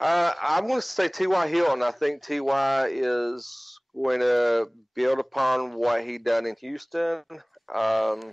Uh, I'm going to say T.Y. Hilton. I think T.Y. is going to build upon what he done in Houston. Um,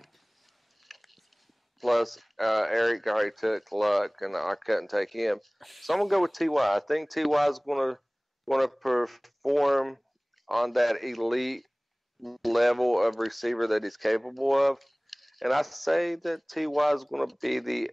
plus, uh, Erik already took Luck, and I couldn't take him. So I'm going to go with T.Y. I think T.Y. is going to going to perform on that elite level of receiver that he's capable of. And I say that T.Y. is going to be the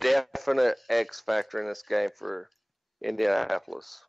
definite X factor in this game for Indianapolis.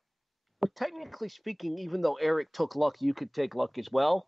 But technically speaking, even though Erik took luck, you could take luck as well.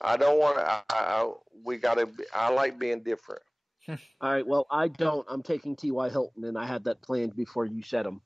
I don't want to. I, I, we got to. I like being different. All right, well, I don't. I'm taking T.Y. Hilton, and I had that planned before you said him.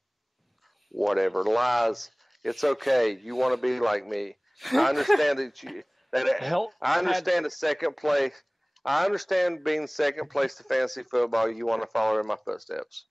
Whatever lies, it's okay. You want to be like me. I understand that you. That Hilton I had- understand the second place. I understand being second place to fantasy football. You want to follow in my footsteps.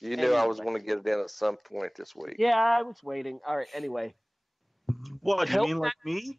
You knew I was going to get it in at some point this week. Yeah, I was waiting. All right, anyway. What, you Hilton- mean like me?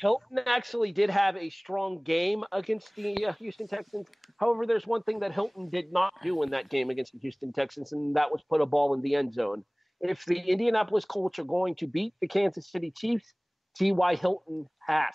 Hilton actually did have a strong game against the uh, Houston Texans. However, there's one thing that Hilton did not do in that game against the Houston Texans, and that was put a ball in the end zone. If the Indianapolis Colts are going to beat the Kansas City Chiefs, T.Y. Hilton has,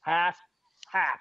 has, has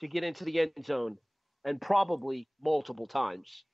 to get into the end zone, and probably multiple times.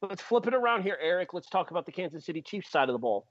Let's flip it around here, Erik. Let's talk about the Kansas City Chiefs side of the ball.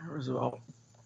There was about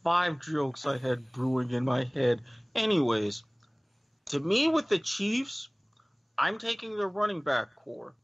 five jokes I had brewing in my head. Anyways, to me with the Chiefs, I'm taking the running back core.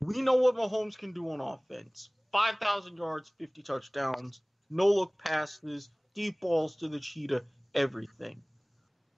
We know what Mahomes can do on offense. 5,000 yards, 50 touchdowns, no look passes, deep balls to the cheetah, everything.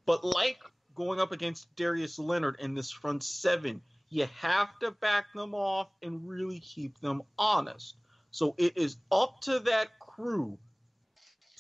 But like going up against Darius Leonard in this front seven, you have to back them off and really keep them honest. So it is up to that crew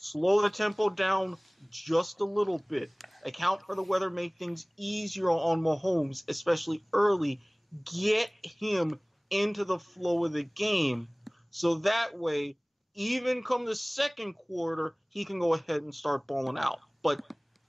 slow the tempo down just a little bit. Account for the weather, make things easier on Mahomes, especially early. Get him into the flow of the game so that way, even come the second quarter, he can go ahead and start balling out. But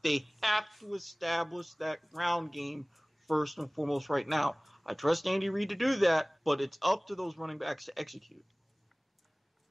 they have to establish that ground game first and foremost right now. I trust Andy Reid to do that, but it's up to those running backs to execute.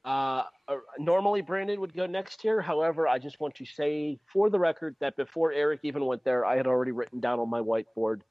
Uh, uh, normally, Brandon would go next here. However, I just want to say for the record that before Erik even went there, I had already written down on my whiteboard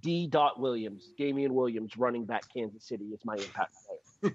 D. Dot Williams, Damien Williams, running back Kansas City is my impact player.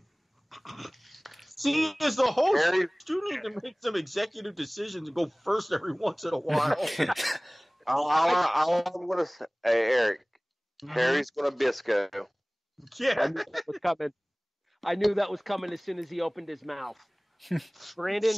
See, as the host, Harry, you need to make some executive decisions and go first every once in a while. all, all, all I'm going to say, hey, Erik, Harry's going to Bisco. I yeah. knew that was coming. I knew that was coming as soon as he opened his mouth. Brandon,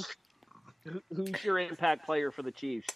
who, who's your impact player for the Chiefs?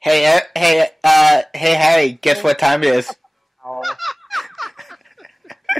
Hey, uh, hey, uh, hey, Harry, guess what time it is? Oh.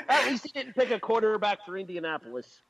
At least he didn't pick a quarterback for Indianapolis.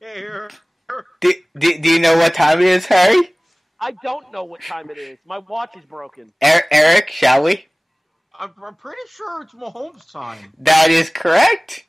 Fair. Do, do, do you know what time it is, Harry? I don't know what time it is. My watch is broken. Er- Erik, shall we? I'm, I'm pretty sure it's Mahomes' time. That is correct.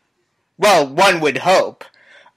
Well, one would hope.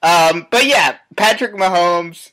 Um, but yeah, Patrick Mahomes,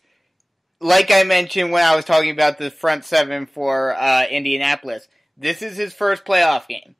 like I mentioned when I was talking about the front seven for uh, Indianapolis, this is his first playoff game.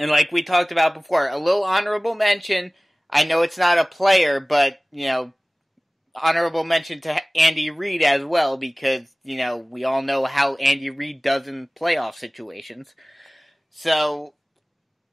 And like we talked about before, a little honorable mention. I know it's not a player, but, you know, honorable mention to Andy Reid as well because, you know, we all know how Andy Reid does in playoff situations. So,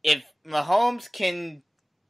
if Mahomes can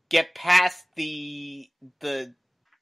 get past the the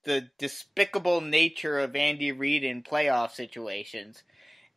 the despicable nature of Andy Reid in playoff situations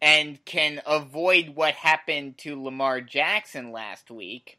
and can avoid what happened to Lamar Jackson last week,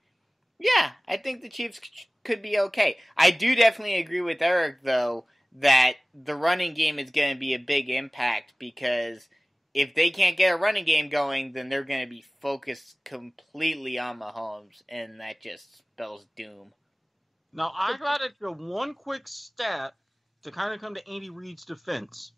yeah, I think the Chiefs could be okay. I do definitely agree with Erik though that the running game is going to be a big impact because if they can't get a running game going, then they're going to be focused completely on Mahomes, and that just spells doom. Now, I got to one quick stat to kind of come to Andy Reid's defense.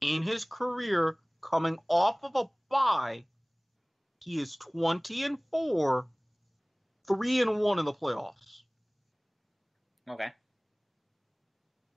In his career, coming off of a bye, He is 20 and 4, 3 and 1 in the playoffs. Okay.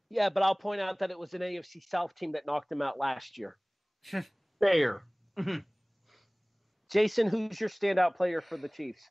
Yeah, but I'll point out that it was an AFC South team that knocked them out last year. Fair. Jason, who's your standout player for the Chiefs?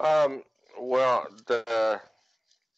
Um, well, to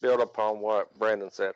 build upon what Brandon said,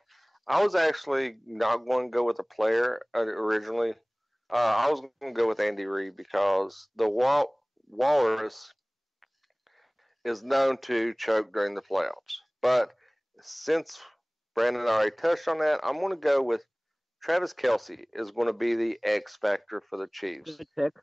I was actually not going to go with a player uh, originally. Uh, I was going to go with Andy Reid because the Wal- Walrus is known to choke during the playoffs. But since Brandon already touched on that, I'm going to go with Travis Kelce is going to be the X factor for the Chiefs. Good pick.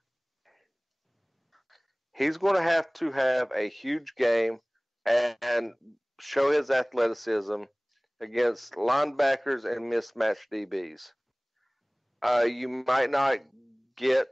He's going to have to have a huge game and show his athleticism against linebackers and mismatched DBs. Uh, you might not get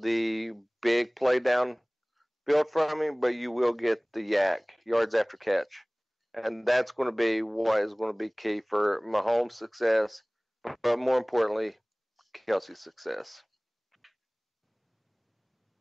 the big play down field from him, but you will get the YAC yards after catch, and that's going to be what is going to be key for Mahomes' success, but more importantly, Kelce's success.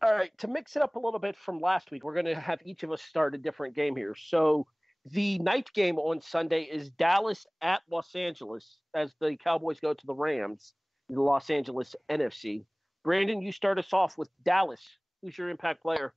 All right, to mix it up a little bit from last week, we're going to have each of us start a different game here. So the night game on Sunday is Dallas at Los Angeles as the Cowboys go to the Rams, in the Los Angeles NFC. Brandon, you start us off with Dallas. Who's your impact player?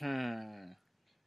Hmm.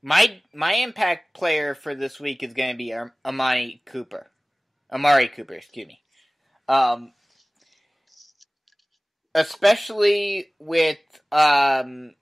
My my impact player for this week is going to be Am- Amani Cooper. Amari Cooper, excuse me. Um, especially with um,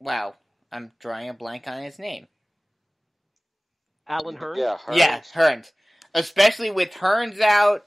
wow, I'm drawing a blank on his name. Alan Hearn? Yeah, Yeah, Hurns. Hearns. Especially with Hurns out,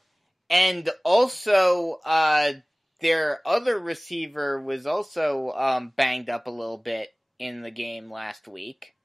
and also uh, their other receiver was also um, banged up a little bit in the game last week.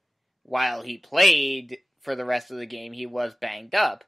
While he played for the rest of the game, he was banged up.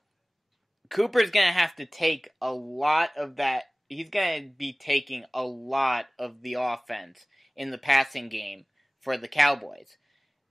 Cooper's going to have to take a lot of that. He's going to be taking a lot of the offense in the passing game for the Cowboys.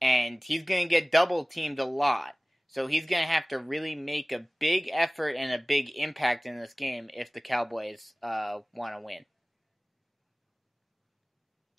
And he's going to get double teamed a lot. So he's going to have to really make a big effort and a big impact in this game if the Cowboys uh, want to win.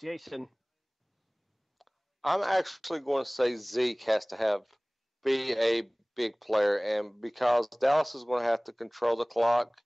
Jason. I'm actually going to say Zeke has to have be a big player, and because Dallas is going to have to control the clock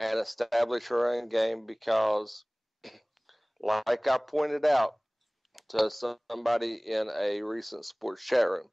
and establish her own game, because, like I pointed out to somebody in a recent sports chat room,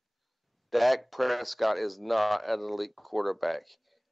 Dak Prescott is not an elite quarterback.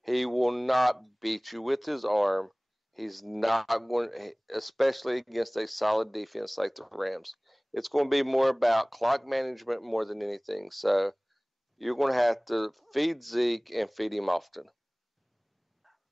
He will not beat you with his arm. He's not going, especially against a solid defense like the Rams. It's going to be more about clock management more than anything. So you're going to have to feed Zeke and feed him often.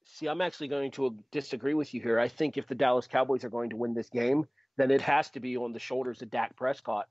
See, I'm actually going to disagree with you here. I think if the Dallas Cowboys are going to win this game, then it has to be on the shoulders of Dak Prescott.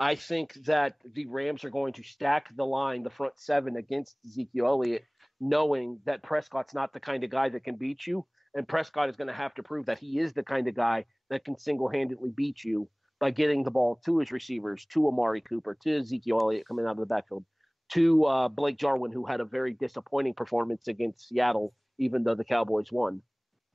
I think that the Rams are going to stack the line, the front seven against Ezekiel Elliott, knowing that Prescott's not the kind of guy that can beat you. And Prescott is going to have to prove that he is the kind of guy that can single handedly beat you by getting the ball to his receivers, to Amari Cooper, to Ezekiel Elliott coming out of the backfield, to uh, Blake Jarwin, who had a very disappointing performance against Seattle, even though the Cowboys won.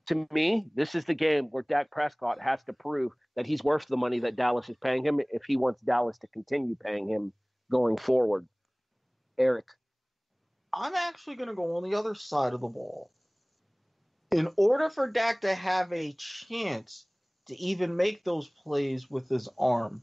To me, this is the game where Dak Prescott has to prove that he's worth the money that Dallas is paying him if he wants Dallas to continue paying him going forward. Erik. I'm actually going to go on the other side of the ball. In order for Dak to have a chance to even make those plays with his arm,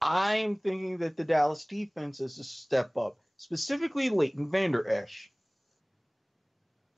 I'm thinking that the Dallas defense is a step up, specifically Leighton Vander Esch.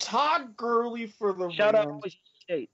Todd Gurley for the Shout Rams. out to State.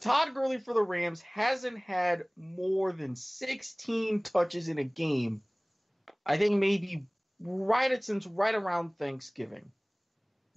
Todd Gurley for the Rams hasn't had more than 16 touches in a game. I think maybe right at since right around Thanksgiving.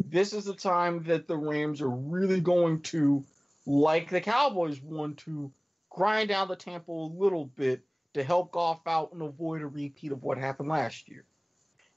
This is the time that the Rams are really going to, like the Cowboys, want to grind down the tempo a little bit to help Goff out and avoid a repeat of what happened last year.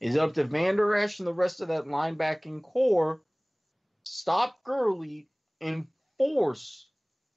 It's up to Vander Esch and the rest of that linebacking corps stop Gurley and force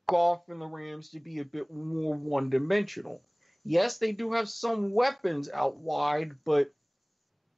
Goff and the Rams to be a bit more one dimensional. Yes, they do have some weapons out wide, but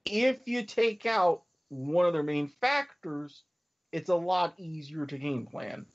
if you take out one of their main factors, it's a lot easier to game plan.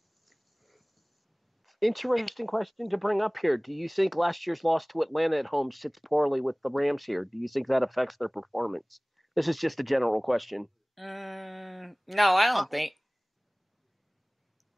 Interesting question to bring up here. Do you think last year's loss to Atlanta at home sits poorly with the Rams here? Do you think that affects their performance? This is just a general question. Mm, no, I don't think.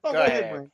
Oh, Go ahead.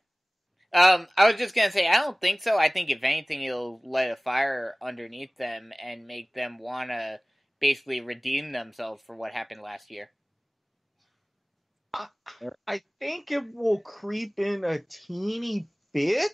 Um, I was just gonna say I don't think so. I think if anything, it'll light a fire underneath them and make them wanna basically redeem themselves for what happened last year. I, I think it will creep in a teeny bit,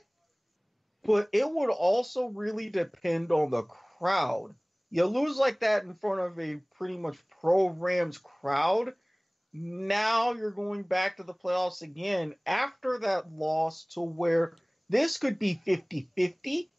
but it would also really depend on the crowd. You lose like that in front of a pretty much pro Rams crowd. Now you're going back to the playoffs again after that loss to where this could be 50 50.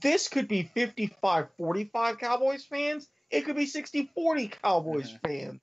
This could be 55 45 Cowboys fans. It could be 60 40 Cowboys fans.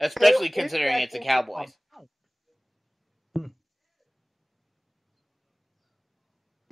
Especially Well, considering it's the Cowboys.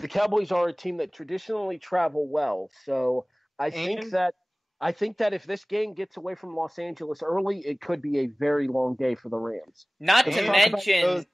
The Cowboys are a team that traditionally travel well, so I think that I think that if this game gets away from Los Angeles early, it could be a very long day for the Rams. Not And to mention. those-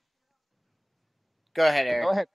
Go ahead, Erik. Go ahead.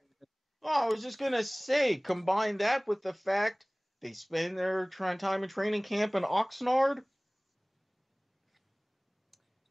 Oh, I was just gonna say, combine that with the fact they spend their time in training camp in Oxnard.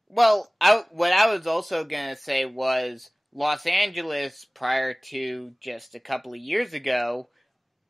Well, I, what I was also going to say was Los Angeles, prior to just a couple of years ago,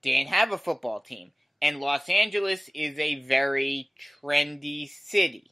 didn't have a football team. And Los Angeles is a very trendy city.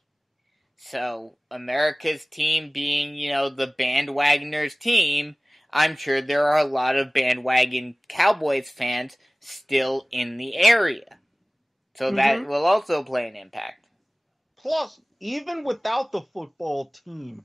So, America's team being, you know, the bandwagoners team, I'm sure there are a lot of bandwagon Cowboys fans still in the area. So that Mhm. will also play an impact. Plus, even without the football team,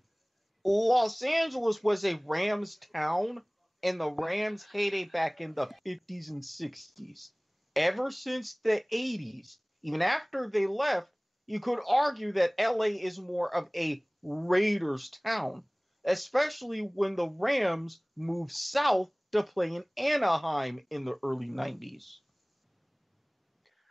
Los Angeles was a Rams town in the Rams' heyday back in the 50s and 60s. Ever since the 80s, even after they left, you could argue that LA is more of a Raiders town, especially when the Rams moved south to play in Anaheim in the early 90s.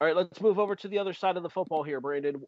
All right, let's move over to the other side of the football here, Brandon.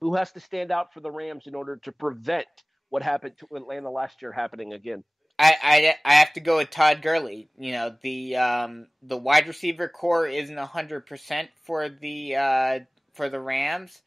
Who has to stand out for the Rams in order to prevent what happened to Atlanta last year happening again? I, I, I have to go with Todd Gurley. You know the um, the wide receiver corps isn't hundred percent for the uh, for the Rams.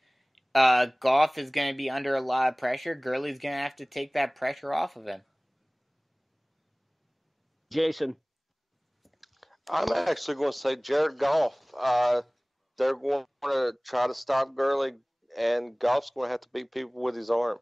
Uh, Goff is going to be under a lot of pressure. Gurley's going to have to take that pressure off of him. Jason. I'm actually going to say Jared Goff. Uh, they're going to try to stop Gurley, and Goff's going to have to beat people with his arm.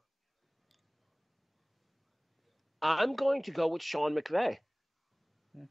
I'm going to go with Sean McVay. Hmm.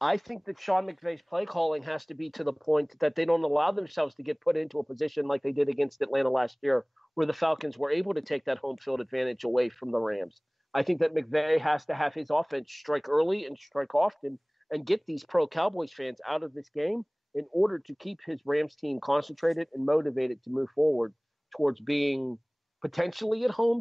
I think that Sean McVay's play calling has to be to the point that they don't allow themselves to get put into a position like they did against Atlanta last year, where the Falcons were able to take that home field advantage away from the Rams. I think that McVay has to have his offense strike early and strike often and get these pro Cowboys fans out of this game in order to keep his Rams team concentrated and motivated to move forward towards being potentially at home,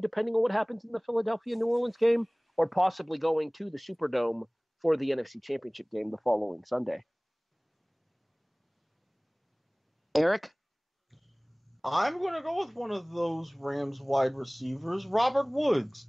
depending on what happens in the Philadelphia New Orleans game, or possibly going to the Superdome for the NFC Championship game the following Sunday. Erik? I'm going to go with one of those Rams wide receivers, Robert Woods.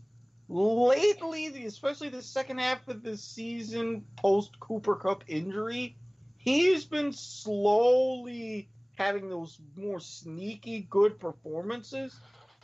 Lately, especially the second half of the season post Cooper Kupp injury, he's been slowly having those more sneaky good performances.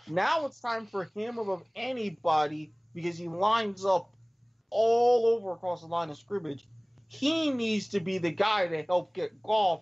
Now it's time for him above anybody because he lines up all over across the line of scrimmage. He needs to be the guy to help get Goff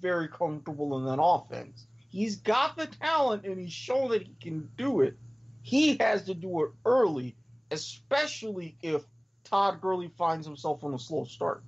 very comfortable in that offense. He's got the talent and he's shown that he can do it. He has to do it early, especially if Todd Gurley finds himself on a slow start.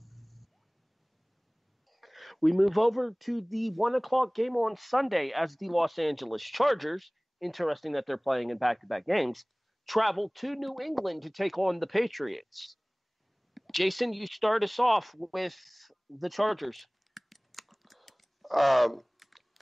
We move over to the one o'clock game on Sunday as the Los Angeles Chargers, interesting that they're playing in back to back games, travel to New England to take on the Patriots. Jason, you start us off with the Chargers. Um,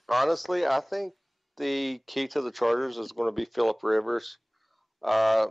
honestly, I think the key to the Chargers is going to be Philip Rivers. Uh,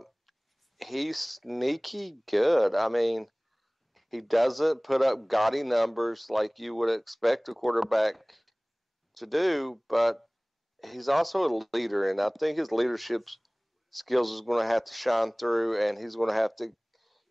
he's sneaky good. I mean, he doesn't put up gaudy numbers like you would expect a quarterback to do, but he's also a leader, and I think his leadership skills is going to have to shine through, and he's going to have to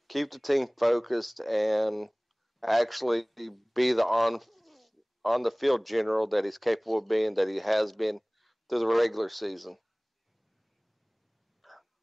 keep the team focused and actually be the on on the field general that he's capable of being, that he has been through the regular season.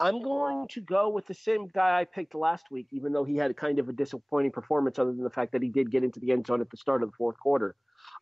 I'm going to go with the same guy I picked last week, even though he had kind of a disappointing performance, other than the fact that he did get into the end zone at the start of the fourth quarter.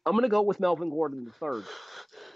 I'm going to go with Melvin Gordon the third.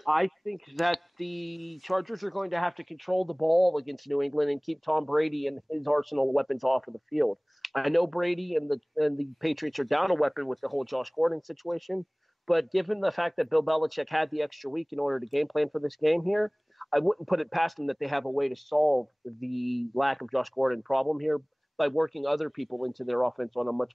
I think that the Chargers are going to have to control the ball against New England and keep Tom Brady and his arsenal of weapons off of the field. I know Brady and the and the Patriots are down a weapon with the whole Josh Gordon situation, but given the fact that Bill Belichick had the extra week in order to game plan for this game here, I wouldn't put it past them that they have a way to solve the lack of Josh Gordon problem here by working other people into their offense on a much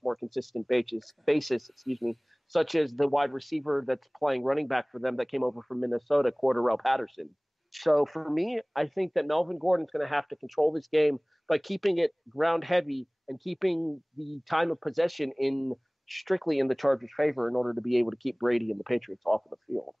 more consistent basis. Basis, excuse me, such as the wide receiver that's playing running back for them that came over from Minnesota, Cordarrelle Patterson. So for me, I think that Melvin Gordon's going to have to control this game by keeping it ground heavy and keeping the time of possession in strictly in the Chargers' favor in order to be able to keep Brady and the Patriots off of the field.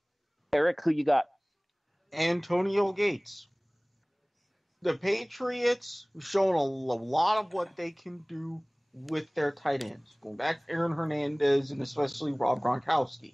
Erik, who you got? Antonio Gates. The Patriots have shown a lot of what they can do with their tight ends. Going back to Aaron Hernandez and especially Rob Gronkowski.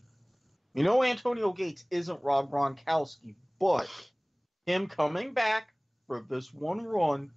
You know Antonio Gates isn't Rob Gronkowski, but him coming back for this one run,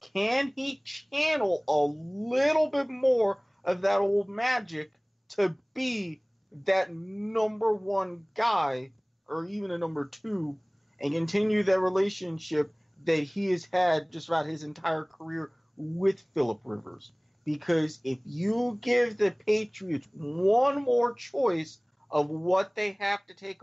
can he channel a little bit more of that old magic to be that number one guy or even a number two and continue that relationship that he has had just about his entire career with Philip Rivers. Because if you give the Patriots one more choice of what they have to take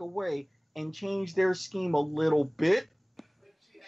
away and change their scheme a little bit,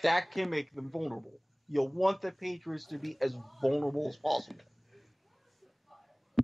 that can make them vulnerable. You'll want the Patriots to be as vulnerable as possible.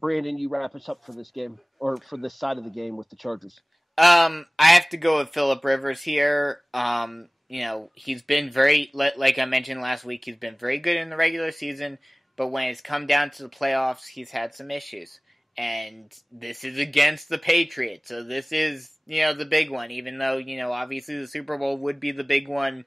Brandon, you wrap us up for this game or for this side of the game with the Chargers. Um, I have to go with Philip Rivers here. Um, you know, he's been very, like I mentioned last week, he's been very good in the regular season, but when it's come down to the playoffs, he's had some issues. And this is against the Patriots, so this is, you know, the big one, even though, you know, obviously the Super Bowl would be the big one,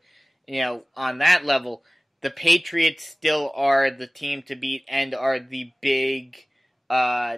you know, on that level. The Patriots still are the team to beat and are the big, uh,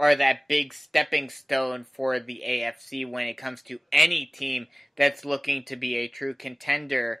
are that big stepping stone for the AFC when it comes to any team that's looking to be a true contender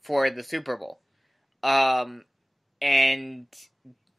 for the Super Bowl. Um, and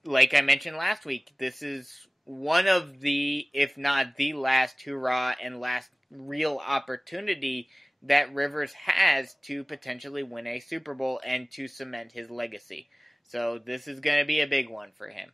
like I mentioned last week, this is one of the, if not the last hurrah and last real opportunity that Rivers has to potentially win a Super Bowl and to cement his legacy. So this is going to be a big one for him.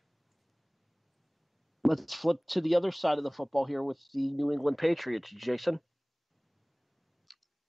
Let's flip to the other side of the football here with the New England Patriots, Jason.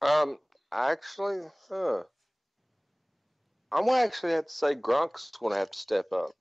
Um, actually, huh. I'm gonna actually have to say Gronk's going to have to step up.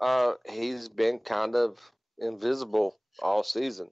Uh, he's been kind of invisible all season,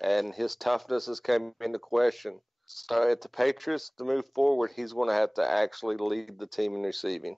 and his toughness has come into question. So, at the Patriots to move forward, he's going to have to actually lead the team in receiving.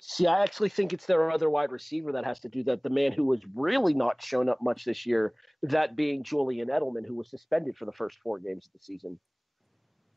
See, I actually think it's their other wide receiver that has to do that. The man who has really not shown up much this year, that being Julian Edelman, who was suspended for the first four games of the season.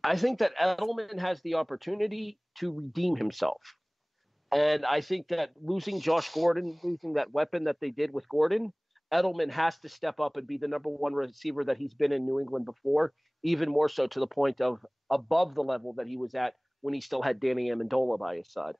I think that Edelman has the opportunity to redeem himself. And I think that losing Josh Gordon, losing that weapon that they did with Gordon, Edelman has to step up and be the number one receiver that he's been in New England before, even more so to the point of above the level that he was at when he still had Danny Amendola by his side.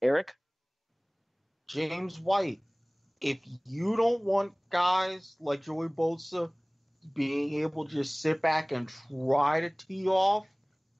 Erik? James White. If you don't want guys like Joey Bosa being able to just sit back and try to tee off,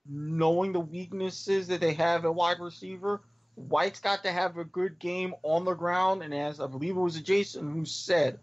knowing the weaknesses that they have at wide receiver, White's got to have a good game on the ground. And as I believe it was Jason who said,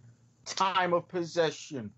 time of possession,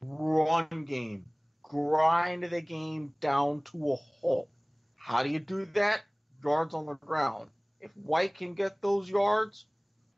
run game, grind the game down to a halt. How do you do that? Yards on the ground if White can get those yards,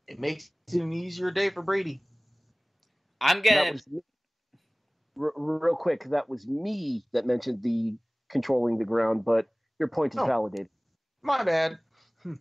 it makes it an easier day for Brady. I'm gonna R- real quick. That was me that mentioned the controlling the ground, but your point is oh, validated. My bad. Hmm.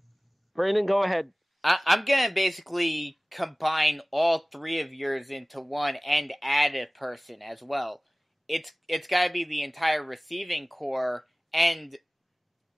Brandon, go ahead. I- I'm gonna basically combine all three of yours into one and add a person as well. It's it's got to be the entire receiving corps and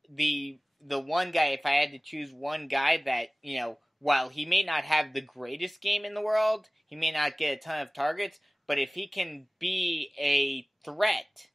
the the one guy, if I had to choose one guy that, you know, while he may not have the greatest game in the world, He may not get a ton of targets, but if he can be a threat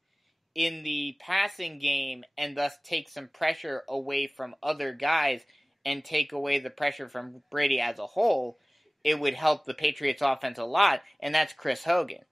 in the passing game and thus take some pressure away from other guys and take away the pressure from Brady as a whole, it would help the Patriots offense a lot, and that's Chris Hogan.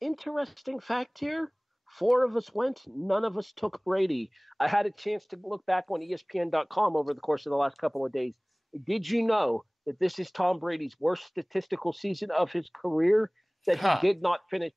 Interesting fact here. Four of us went, none of us took Brady. I had a chance to look back on ESPN.com over the course of the last couple of days. Did you know that this is Tom Brady's worst statistical season of his career? That Huh. he did not finish.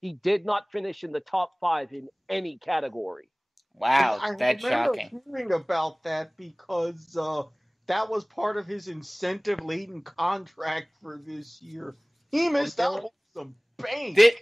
He did not finish in the top five in any category. Wow, I that's remember shocking. hearing about that because uh, that was part of his incentive-laden contract for this year. He missed out on some bank. Did,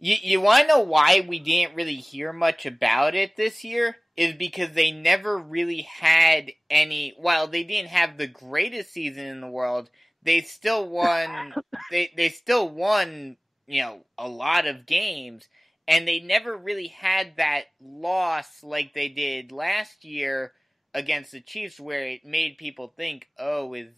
you you want to know why we didn't really hear much about it this year? Is because they never really had any. While they didn't have the greatest season in the world, they still won. they they still won. You know, a lot of games, and they never really had that loss like they did last year against the Chiefs, where it made people think, "Oh, is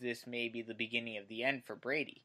this maybe the beginning of the end for Brady?"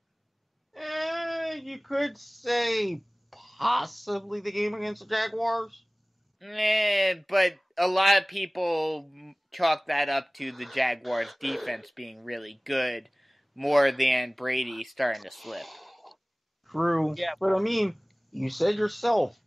Eh, you could say possibly the game against the Jaguars. Eh, but a lot of people chalk that up to the Jaguars' defense being really good more than Brady starting to slip. True. Yeah, But I mean, you said yourself,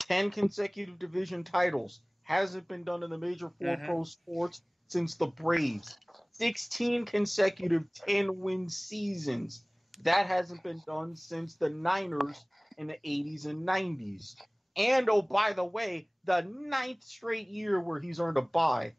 10 consecutive division titles. Hasn't been done in the major 4 Mhm. pro sports since the Braves. 16 consecutive 10 win seasons. That hasn't been done since the Niners in the 80s and 90s. And oh, by the way, the ninth straight year where he's earned a bye.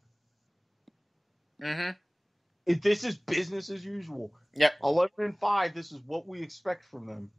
Mm-hmm. If this is business as usual. Yep. 11 and 5, this is what we expect from them.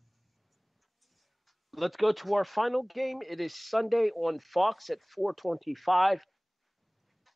Let's go to our final game. It is Sunday on Fox at 425.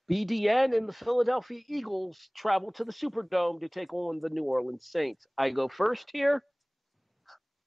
BDN and the Philadelphia Eagles travel to the Superdome to take on the New Orleans Saints. I go first here.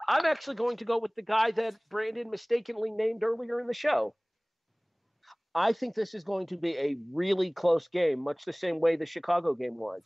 I'm actually going to go with the guy that Brandon mistakenly named earlier in the show. I think this is going to be a really close game, much the same way the Chicago game was.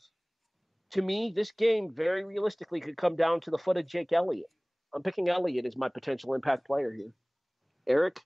To me, this game very realistically could come down to the foot of Jake Elliott. I'm picking Elliott as my potential impact player here. Erik?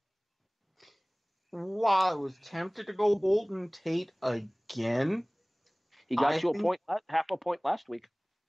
While I was tempted to go Golden Tate again, He got I you a think- point, half a point last week.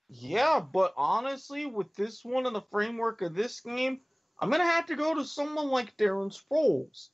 Yeah, but honestly, with this one and the framework of this game, I'm gonna have to go to someone like Darren Sproles.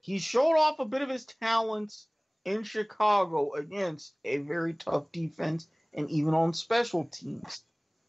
He showed off a bit of his talents in Chicago against a very tough defense and even on special teams.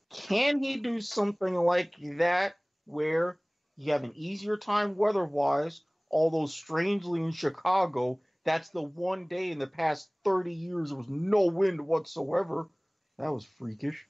Can he do something like that where you have an easier time weather wise, although strangely in Chicago, that's the one day in the past 30 years there was no wind whatsoever. That was freakish.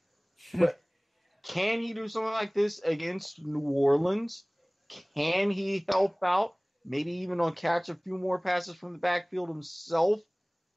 But can he do something like this against New Orleans? Can he help out? Maybe even on catch a few more passes from the backfield himself,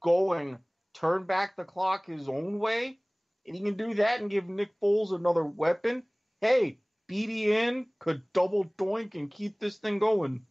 go and turn back the clock his own way? And he can do that and give Nick Foles another weapon. Hey, BDN could double doink and keep this thing going.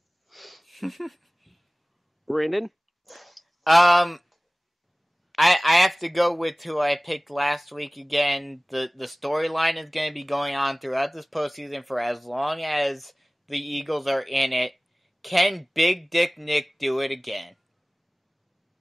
Brandon? Um, I I have to go with who I picked last week again. The the storyline is going to be going on throughout this postseason for as long as the Eagles are in it. Can Big Dick Nick do it again?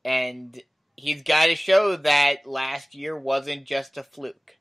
And he's got to show that last year wasn't just a fluke.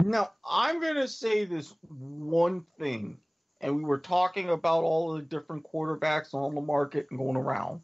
Now, I'm going to say this one thing, and we were talking about all the different quarterbacks on the market and going around.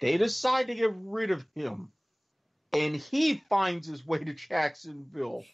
They decide to get rid of him, and he finds his way to Jacksonville.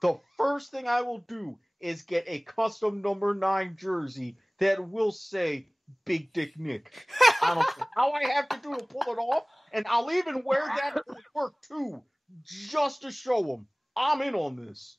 The first thing I will do is get a custom number nine jersey that will say Big Dick Nick. I don't care how I have to do to pull it off, and I'll even wear that to work too, just to show them I'm in on this.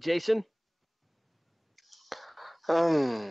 Jason? Hmm.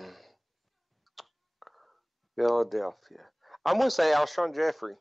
Philadelphia. I'm going to say Alshon Jeffery.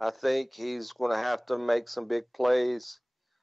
I think he's going to have to make some big plays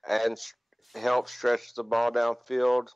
and sh- help stretch the ball downfield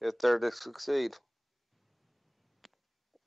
if they're to succeed.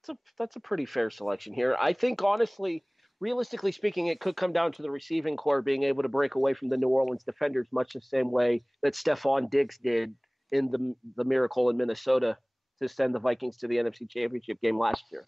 That's a, that's a pretty fair selection here. I think, honestly, realistically speaking, it could come down to the receiving corps being able to break away from the New Orleans defenders, much the same way that Stefon Diggs did in the the miracle in Minnesota to send the Vikings to the NFC Championship game last year.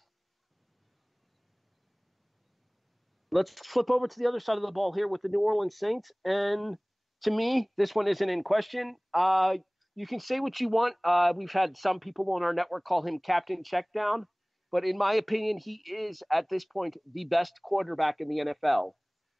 Let's flip over to the other side of the ball here with the New Orleans Saints. And to me, this one isn't in question. Uh, you can say what you want. Uh, we've had some people on our network call him Captain Checkdown, but in my opinion, he is at this point the best quarterback in the NFL.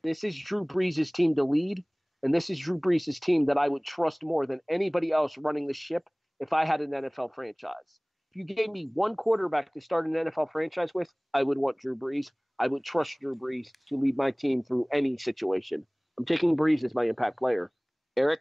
This is Drew Brees' team to lead, and this is Drew Brees' team that I would trust more than anybody else running the ship if I had an NFL franchise. If you gave me one quarterback to start an NFL franchise with, I would want Drew Brees. I would trust Drew Brees to lead my team through any situation. I'm taking Brees as my impact player. Erik?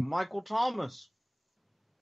Michael Thomas.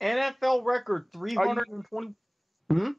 NFL record 320. Hmm?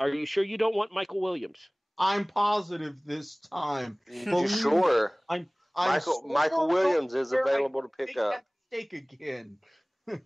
Are you sure you don't want Michael Williams? I'm positive this time. You sure? I'm, I'm Michael Michael Williams is available to pick up. Mistake again.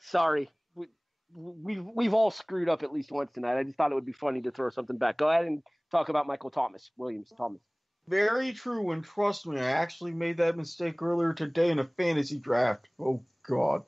Sorry, we, we've we've all screwed up at least once tonight. I just thought it would be funny to throw something back. Go ahead and talk about Michael Thomas, Williams Thomas. Very true, and trust me, I actually made that mistake earlier today in a fantasy draft. Oh God.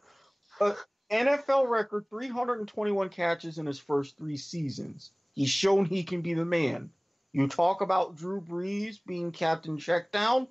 Uh, NFL record 321 catches in his first three seasons. He's shown he can be the man. You talk about Drew Brees being captain checkdown.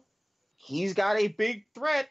He's got a big threat.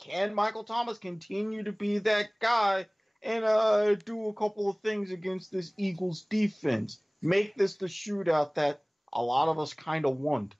Can Michael Thomas continue to be that guy and uh, do a couple of things against this Eagles defense? Make this the shootout that a lot of us kind of want.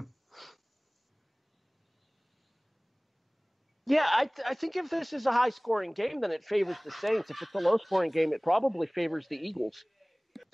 Yeah, I, th- I think if this is a high scoring game, then it favors the Saints. If it's a low scoring game, it probably favors the Eagles.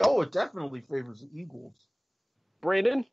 Oh, it definitely favors the Eagles. Brandon?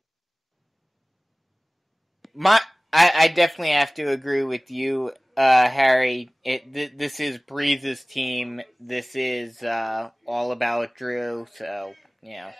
My, I, I definitely have to agree with you, uh, Harry. It th- this is Brees's team. This is uh, all about Drew. So you know,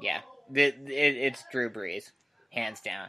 yeah, it, it, it's Drew Brees, hands down.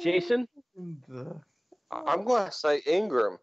Jason? I'm going to say Ingram.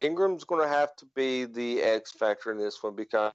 Ingram's going to have to be the X factor in this one because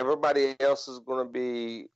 everybody else is going to be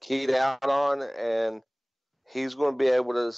keyed out on, and he's going to be able to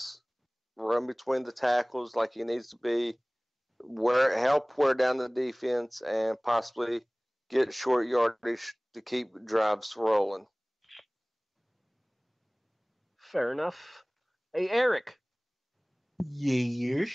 run between the tackles like he needs to be, wear help wear down the defense, and possibly get short yardage to keep drives rolling. Fair enough. Hey, Erik. Yes.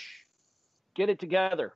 Get it together.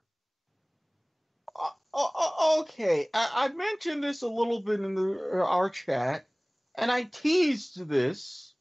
Uh, uh, okay, I, I, mentioned this a little bit in the, uh, our chat, and I teased this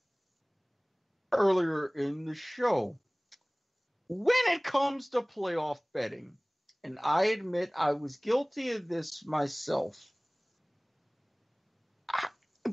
earlier in the show. When it comes to playoff betting, and I admit I was guilty of this myself,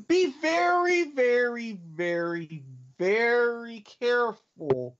be very, very, very, very careful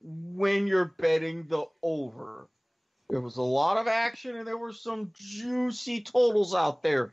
when you're betting the over. There was a lot of action and there were some juicy totals out there.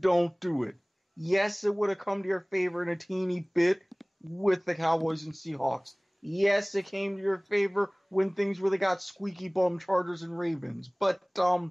Don't do it. Yes, it would have come to your favor in a teeny bit with the Cowboys and Seahawks. Yes, it came to your favor when things really got squeaky bum Chargers and Ravens. But um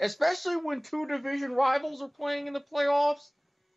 especially when two division rivals are playing in the playoffs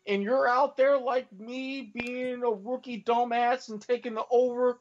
and you're out there like me being a rookie dumbass and taking the over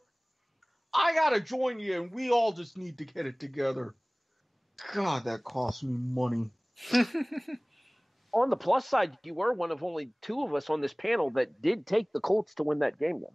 I gotta join you, and we all just need to get it together. God, that cost me money. on the plus side, you were one of only two of us on this panel that did take the Colts to win that game, though.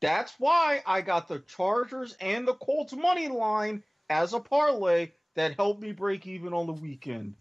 That's why I got the Chargers and the Colts money line as a parlay that helped me break even on the weekend.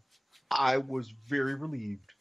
I was very relieved.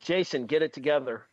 Jason, get it together.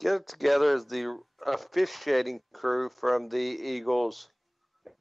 Get it together as the officiating crew from the Eagles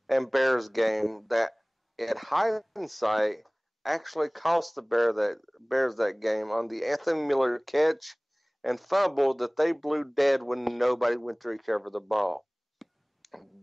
and Bears game that, at hindsight, actually cost the Bear that Bears that game on the Anthony Miller catch and fumble that they blew dead when nobody went to recover the ball.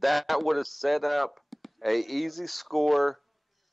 That would have set up a easy score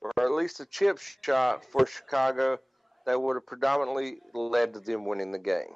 or at least a chip shot for Chicago that would have predominantly led to them winning the game.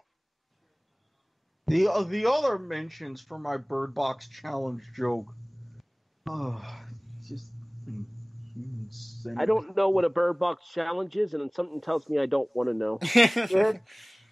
The uh, the other mentions for my Bird Box challenge joke. Oh, just hmm. I don't know what a bird box challenge is, and something tells me I don't want to know.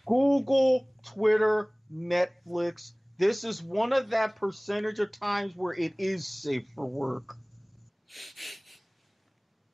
Google, Twitter, Netflix. This is one of that percentage of times where it is safe for work.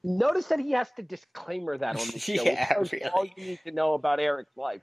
Notice that he has to disclaimer that on the show. Yeah, really. all you need to know about Erik's life.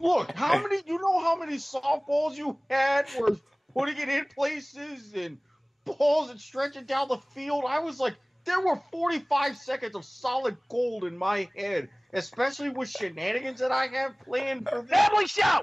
Look, how many you know how many softballs you had were putting it in places and balls and stretching down the field? I was like, there were 45 seconds of solid gold in my head, especially with shenanigans that I have planned for this. Family show!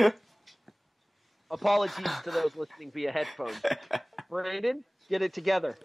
Apologies to those listening via headphones. Brandon, get it together.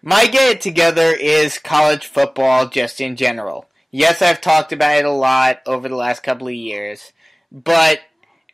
My get it together is college football just in general. Yes, I've talked about it a lot over the last couple of years, but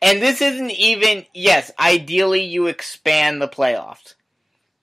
and this isn't even yes, ideally you expand the playoffs.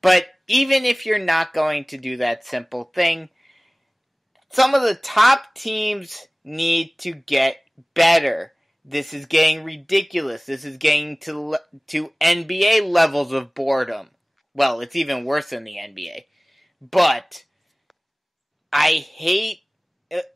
But even if you're not going to do that simple thing, some of the top teams need to get better. This is getting ridiculous. This is getting to to NBA levels of boredom. Well, it's even worse than the NBA. But I hate.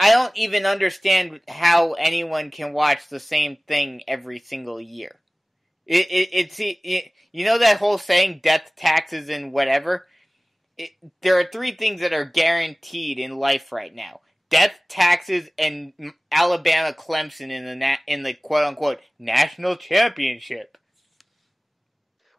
I don't even understand how anyone can watch the same thing every single year. It, it, it's it, you know that whole saying, death, taxes, and whatever. It, there are three things that are guaranteed in life right now: death, taxes, and Alabama Clemson in the na- in the quote unquote national championship.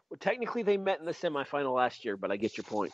Well, technically, they met in the semifinal last year, but I get your point.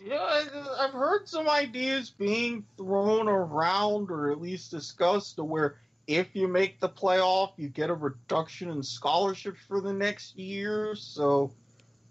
Yeah, I- I've heard some ideas being thrown around or at least discussed to where if you make the playoff, you get a reduction in scholarships for the next year. So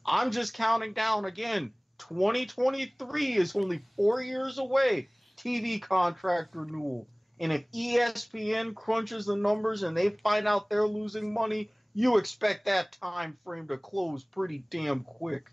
I'm just counting down again. 2023 is only four years away. TV contract renewal. And if E ESPN crunches the numbers and they find out they're losing money, you expect that time frame to close pretty damn quick.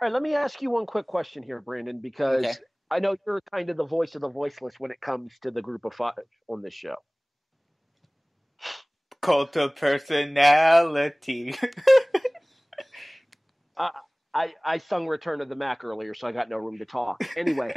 All right, let me ask you one quick question here, Brandon, because Okay. I know you're kind of the voice of the voiceless when it comes to the group of five on this show. Cult of personality. I, I sung Return of the Mack earlier, so I got no room to talk. Anyway,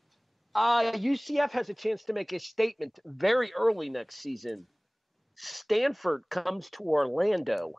uh, UCF has a chance to make a statement very early next season. Stanford comes to Orlando.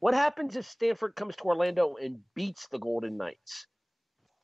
What happens if Stanford comes to Orlando and beats the Golden Knights?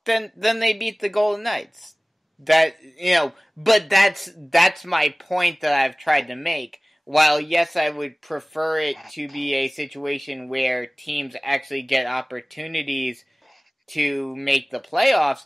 then then they beat the Golden Knights. That you know, but that's that's my point that I've tried to make. While yes, I would prefer it to be a situation where teams actually get opportunities to make the playoffs.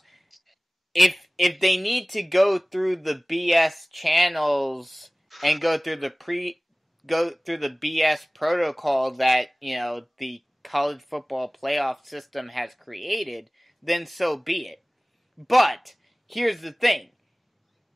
If if they need to go through the BS channels and go through the pre go through the BS protocol that, you know, the college football playoff system has created, then so be it. But here's the thing.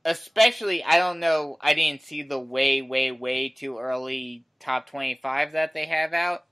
Especially, I don't know, I didn't see the way, way, way too early top 25 that they have out.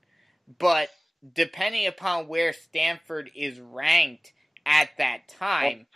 But depending upon where Stanford is ranked at that time.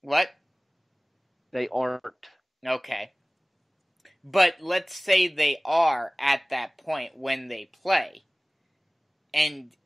What? They aren't. Okay. But let's say they are at that point when they play. And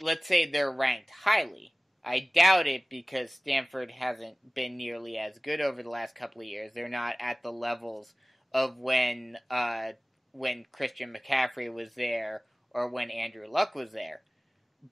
let's say they're ranked highly. I doubt it because Stanford hasn't been nearly as good over the last couple of years. They're not at the levels of when uh, when Christian McCaffrey was there or when Andrew Luck was there.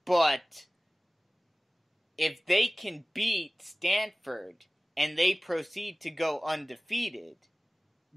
But if they can beat Stanford and they proceed to go undefeated,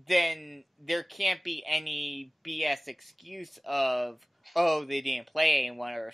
then there can't be any BS excuse of, oh, they didn't play anyone or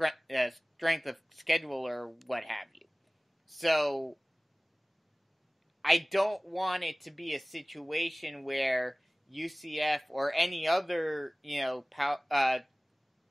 uh, strength of schedule or what have you. So I don't want it to be a situation where UCF or any other, you know, pow- uh,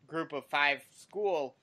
group of five school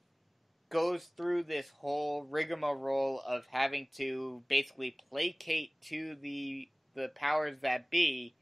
goes through this whole rigmarole of having to basically placate to the the powers that be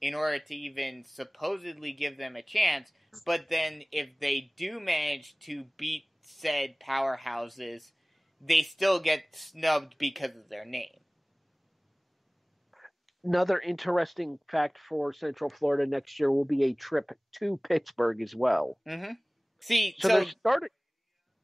in order to even supposedly give them a chance. But then if they do manage to beat said powerhouses, they still get snubbed because of their name. Another interesting fact for Central Florida next year will be a trip to Pittsburgh as well. Mm-hmm. See, So, so, they're starting.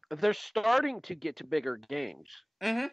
They're starting to get to bigger games. hmm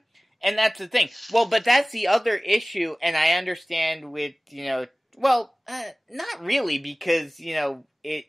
and that's the thing. Well, but that's the other issue, and I understand with you know, well, uh, not really because you know it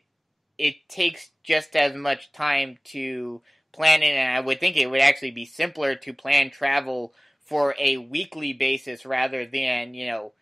it takes just as much time to plan it, and I would think it would actually be simpler to plan travel for a weekly basis rather than you know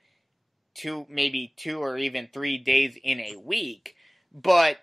two maybe two or even three days in a week. But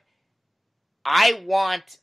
I want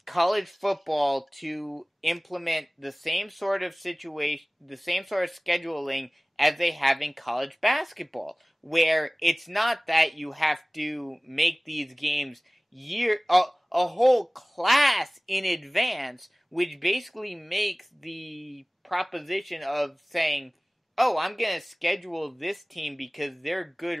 college football to implement the same sort of situation, the same sort of scheduling as they have in college basketball, where it's not that you have to make these games year a, a whole class in advance, which basically makes the proposition of saying, "Oh, I'm going to schedule this team because they're good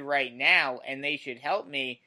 right now and they should help me,"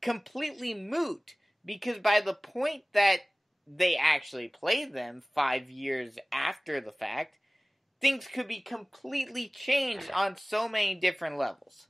completely moot because by the point that they actually play them five years after the fact, things could be completely changed on so many different levels.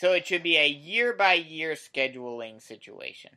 So it should be a year by year scheduling situation.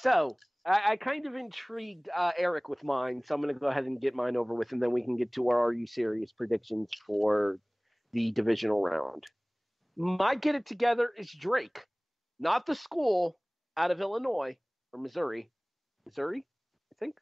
So I, I kind of intrigued uh, Erik with mine, so I'm going to go ahead and get mine over with, and then we can get to our Are You Serious predictions for the divisional round. My get it together is Drake, not the school out of Illinois or Missouri. Missouri, I think.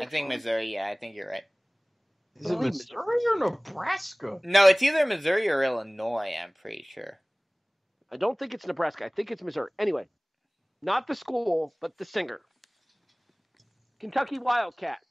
I think Missouri. Yeah, I think you're right. Is it Missouri or Nebraska? No, it's either Missouri or Illinois. I'm pretty sure. I don't think it's Nebraska. I think it's Missouri. Anyway, not the school, but the singer. Kentucky Wildcats.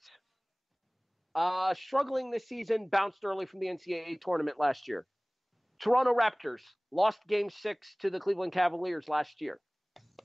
Uh, struggling this season, bounced early from the NCAA tournament last year. Toronto Raptors lost game six to the Cleveland Cavaliers last year.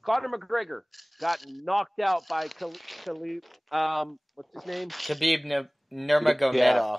Conor McGregor got knocked out by Khal- Khalid, um, what's his name? Khabib N- Nurmagomedov.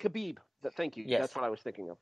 Khabib. Thank you. Yes. That's what I was thinking of.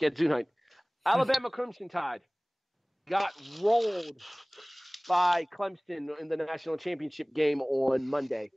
Gesundheit. Alabama Crimson Tide got rolled by Clemson in the national championship game on Monday.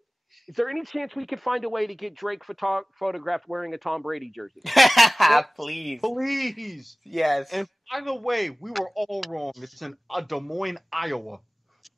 Is there any chance we could find a way to get Drake photo- photographed wearing a Tom Brady jersey? Please. Please. Yes. And by the way, we were all wrong. It's in uh, Des Moines, Iowa.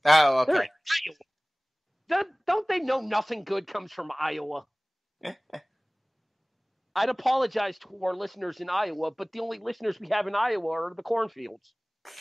Oh, okay. Iowa. Don't, don't they know nothing good comes from Iowa? I'd apologize to our listeners in Iowa, but the only listeners we have in Iowa are the cornfields.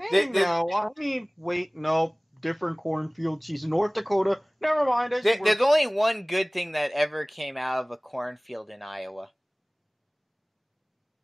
Hey, The- the- now, I mean, wait, no, different cornfield. She's in North Dakota. Never mind. I There- There's only one good thing that ever came out of a cornfield in Iowa.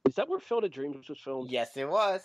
Is that where Field of Dreams was filmed? Yes, it was.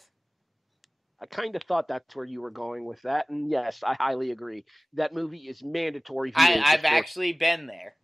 I kind of thought that's where you were going with that, and yes, I highly agree. That movie is mandatory. I, viewing I've actually been there.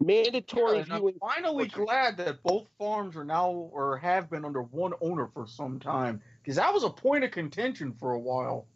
mandatory Yeah, and I'm viewing. finally before- glad that both farms are now or have been under one owner for some time because that was a point of contention for a while.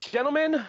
Gentlemen,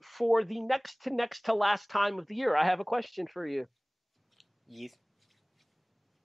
for the next to next to last time of the year, I have a question for you. Yes.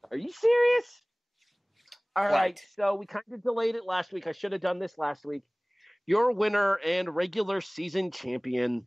Are you serious? All What? right, so we kind of delayed it last week. I should have done this last week. Your winner and regular season champion,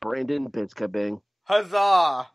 Brandon Biskobing. Huzzah!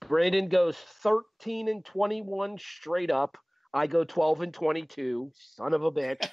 Brandon goes 13 and 21 straight up. I go 12 and 22. Son of a bitch.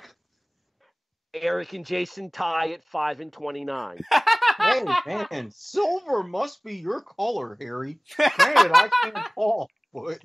Erik and Jason tie at 5 and 29. hey man, silver must be your color, Harry. Granted, I can't call, but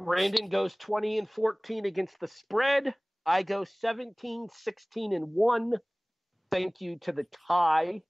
Brandon goes 20 and 14 against the spread. I go 17, 16 and 1. Thank you to the tie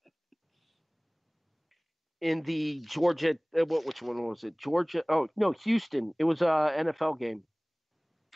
in the Georgia. uh, What which one was it? Georgia. Oh no, Houston. It was a NFL game.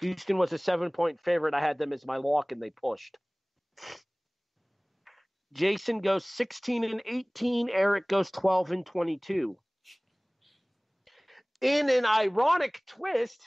Houston was a seven point favorite. I had them as my lock, and they pushed. Jason goes 16 and 18. Erik goes 12 and 22. In an ironic twist,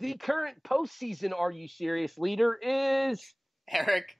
the current postseason Are You Serious leader is Erik.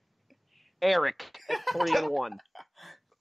Erik at 3 and 1.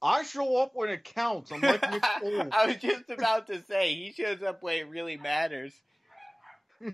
I show up when it counts. I'm like Nick Foles. I was just about to say he shows up when it really matters.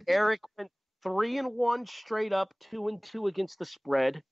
Erik went 3 and 1 straight up, 2 and 2 against the spread.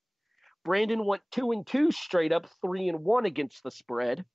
Brandon went 2 and 2 straight up, 3 and 1 against the spread.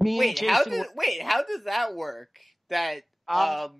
Me Wait, and how Jason does wait? How does that work? That Um, um,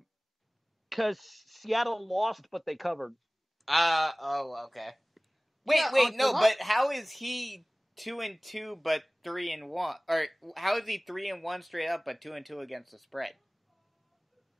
because Seattle lost, but they covered. Uh oh, okay. Wait, Yeah, wait, no, but how is he two and two but three and one? Or how is he three and one straight up but two and two against the spread?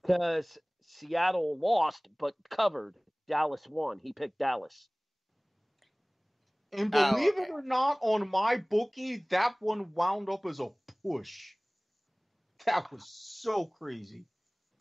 Because Seattle lost but covered. Dallas won. He picked Dallas. And Oh, believe okay. it or not, on my bookie, that one wound up as a push. That was so crazy.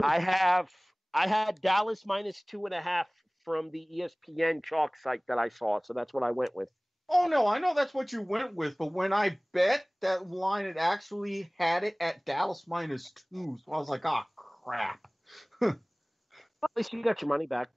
I have I had Dallas minus two and a half from the ESPN chalk site that I saw, so that's what I went with. Oh no, I know that's what you went with, but when I bet that line, it actually had it at Dallas minus two. So I was like, ah, crap. At least you got your money back.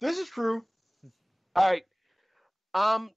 This is true. All right. Um,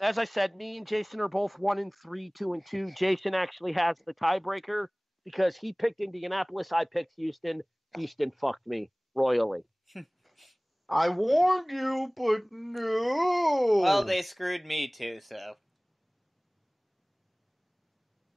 as I said, me and Jason are both one and three, two and two. Jason actually has the tiebreaker because he picked Indianapolis. I picked Houston. Houston fucked me royally. I warned you, but no. Well, they screwed me too, so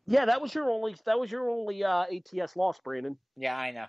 Yeah, that was your only that was your only uh, ATS loss, Brandon. yeah, I know.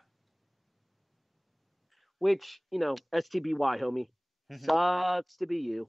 Which you know, STBY, homie, sucks to be you.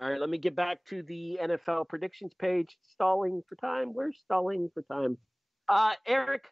Yep. All right, let me get back to the NFL predictions page. Stalling for time. We're stalling for time. Uh, Erik,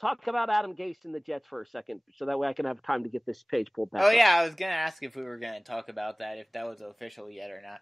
talk about Adam Gase and the Jets for a second, so that way I can have time to get this page pulled back. Oh up. yeah, I was gonna ask if we were gonna talk about that, if that was official yet or not.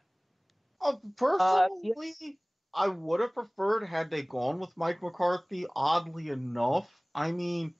Uh, personally, I would have preferred had they gone with Mike McCarthy. Oddly enough, I mean,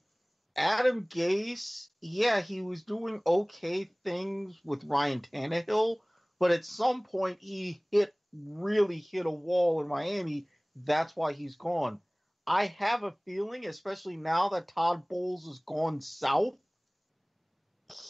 Adam Gase, yeah, he was doing okay things with Ryan Tannehill, but at some point he hit really hit a wall in Miami. That's why he's gone. I have a feeling, especially now that Todd Bowles has gone south,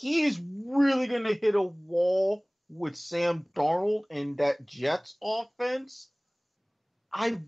he's really going to hit a wall with Sam Darnold and that Jets offense. I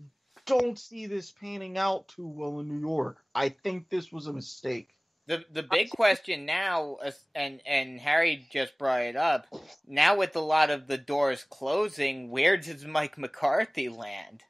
don't see this panning out too well in New York. I think this was a mistake. The the big question now, uh, and and Harry just brought it up. Now with a lot of the doors closing, where does Mike McCarthy land?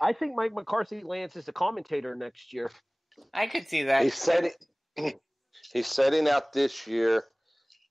I think Mike McCarthy lands as a commentator next year. I could see that. He's setting he's setting out this year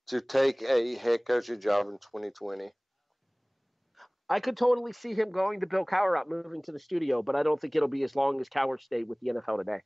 to take a head coaching job in 2020. I could totally see him going to Bill Cowher out moving to the studio, but I don't think it'll be as long as Cowher stayed with the NFL today.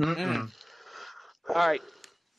Mm. All right.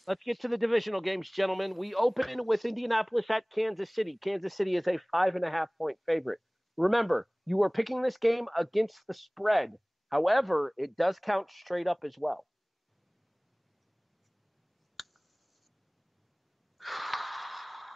Let's get to the divisional games, gentlemen. We open with Indianapolis at Kansas City. Kansas City is a five and a half point favorite. Remember, you are picking this game against the spread. However, it does count straight up as well.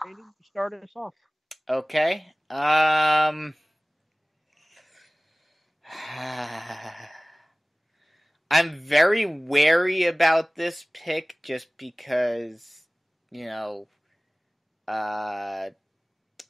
Brandon, you started us off. Okay. Um. I'm very wary about this pick just because, you know, uh,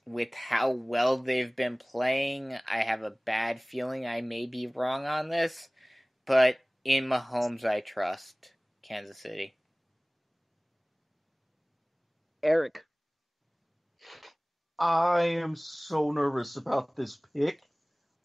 with how well they've been playing, I have a bad feeling I may be wrong on this. But in Mahomes, I trust Kansas City. Erik. I am so nervous about this pick.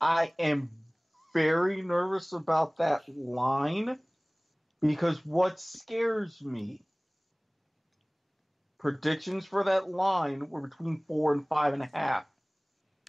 I am very nervous about that line because what scares me predictions for that line were between four and five and a half.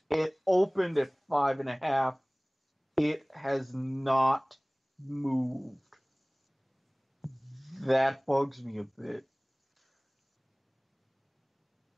It opened at five and a half. It has not moved. That bugs me a bit.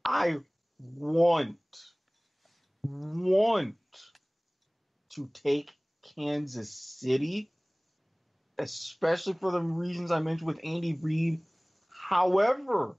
I want, want to take Kansas City, especially for the reasons I mentioned with Andy Reid. However,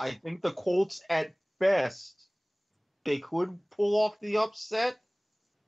I think the Colts at best they could pull off the upset,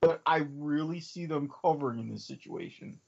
but I really see them covering in this situation.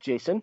Jason.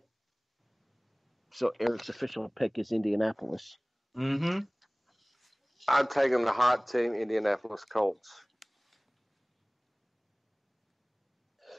So Erik's official pick is Indianapolis. Mm-hmm. I'm taking the hot team, Indianapolis Colts.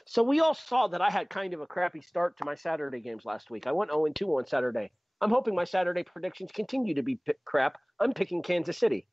So we all saw that I had kind of a crappy start to my Saturday games last week. I went 0 2 on Saturday. I'm hoping my Saturday predictions continue to be p- crap. I'm picking Kansas City.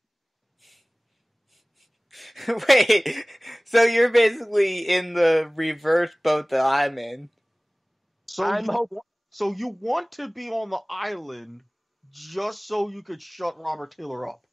Wait, so you're basically in the reverse boat that I'm in. So I'm you, hoping. So you want to be on the island just so you could shut Robert Taylor up.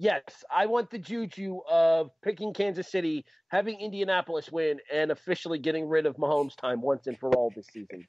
Yes, I want the juju of picking Kansas City, having Indianapolis win, and officially getting rid of Mahomes' time once and for all this season.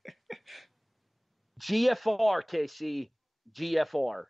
GFR, KC, GFR.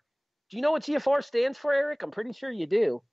Do you know what GFR stands for, Erik? I'm pretty sure you do.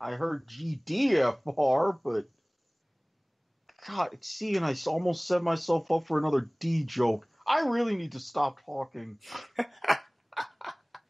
I heard GDFR, but God, see, and I almost set myself up for another D joke. I really need to stop talking.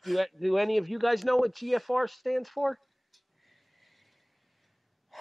do, do any of you guys know what GFR stands for?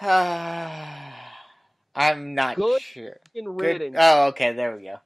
I'm not Good sure. Good. Oh, okay, there we go.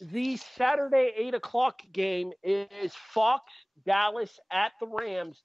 The Saturday eight o'clock game is Fox Dallas at the Rams.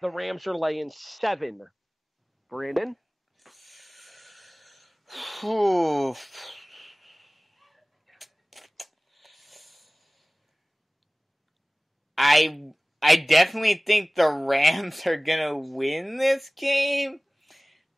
The Rams are laying seven. Brandon. I I definitely think the Rams are gonna win this game,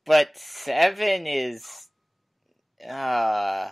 but seven is uh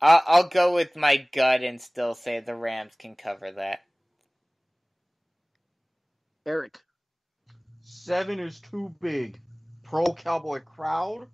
I'll, I'll go with my gut and still say the Rams can cover that. Erik. Seven is too big. Pro Cowboy crowd.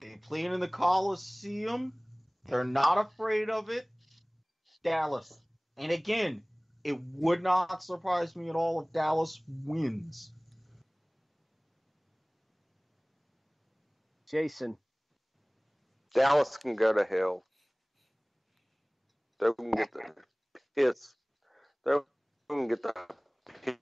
They playing in the Coliseum. They're not afraid of it. Dallas. And again, it would not surprise me at all if Dallas wins. Jason. Dallas can go to hell. They can get the piss. They can get the piss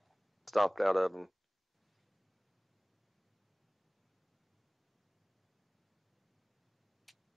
stopped out of them.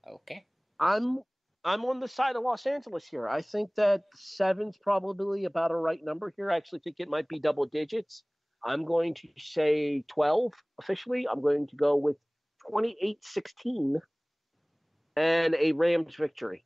Okay. I'm I'm on the side of Los Angeles here. I think that seven's probably about a right number here. I actually think it might be double digits. I'm going to say 12 officially. I'm going to go with 28 16 and a Rams victory.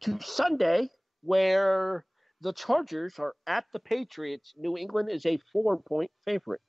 To Sunday, where the Chargers are at the Patriots, New England is a four point favorite.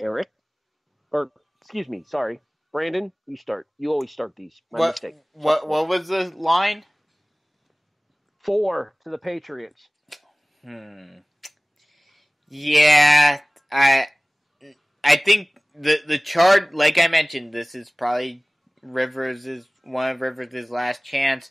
Erik? Or, excuse me, sorry. Brandon, you start. You always start these. My what, mistake. What what was the line? Four to the Patriots. Hmm. Yeah, I I think the the chart, like I mentioned, this is probably Rivers is one of Rivers' last chance,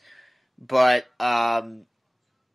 but um,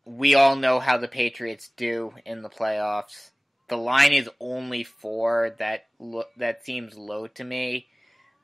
we all know how the Patriots do in the playoffs. The line is only four. That lo- that seems low to me.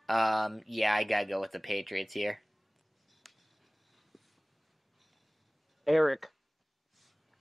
Um, yeah, I gotta go with the Patriots here. Erik.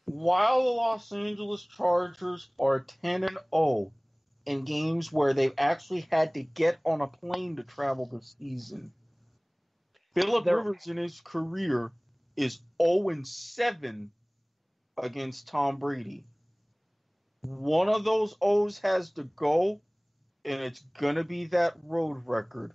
While the Los Angeles Chargers are 10 and 0 in games where they've actually had to get on a plane to travel this season, Philip They're- Rivers in his career is 0 and 7 against Tom Brady. One of those O's has to go, and it's gonna be that road record.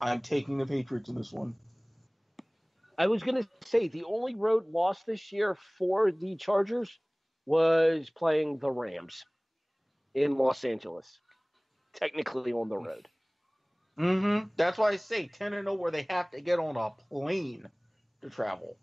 I'm taking the Patriots in this one. I was going to say the only road loss this year for the Chargers was playing the Rams in Los Angeles, technically on the road. Mm-hmm. That's why I say 10 and 0 where they have to get on a plane to travel.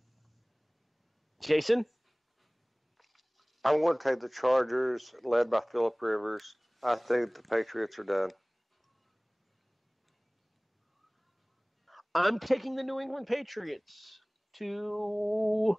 Jason? I'm going to take the Chargers, led by Philip Rivers. I think the Patriots are done. I'm taking the New England Patriots to.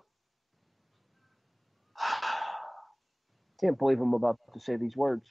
Can't believe I'm about to say these words.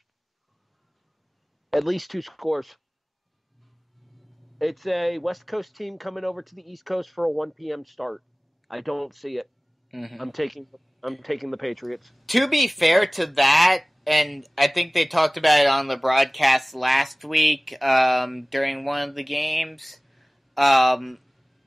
At least two scores. It's a West Coast team coming over to the East Coast for a 1 p.m. start. I don't see it. Mm-hmm. I'm taking I'm taking the Patriots. to be fair to that, and I think they talked about it on the broadcast last week um, during one of the games. Um,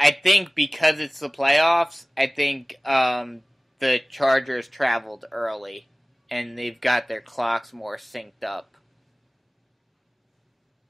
I think because it's the playoffs, I think um, the Chargers traveled early and they've got their clocks more synced up.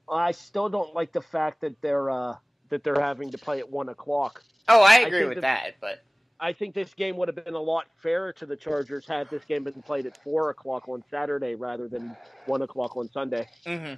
I still don't like the fact that they're uh, that they're having to play at one o'clock. Oh, I I agree think with that- that, but I think this game would have been a lot fairer to the Chargers had this game been played at four o'clock on Saturday rather than one o'clock on Sunday. hmm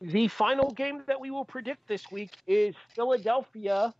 The final game that we will predict this week is Philadelphia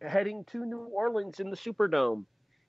heading to New Orleans in the Superdome.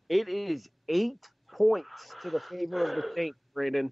It is eight points to the favor of the Saints, Brandon.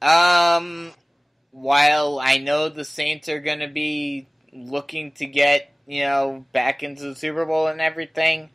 Um, while I know the Saints are going to be looking to get, you know, back into the Super Bowl and everything,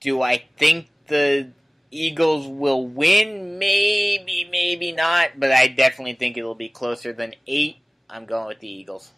do I think the Eagles will win? Maybe, maybe not, but I definitely think it'll be closer than eight. I'm going with the Eagles.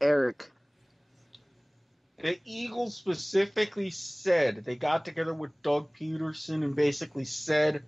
Erik. The Eagles specifically said they got together with Doug Pederson and basically said,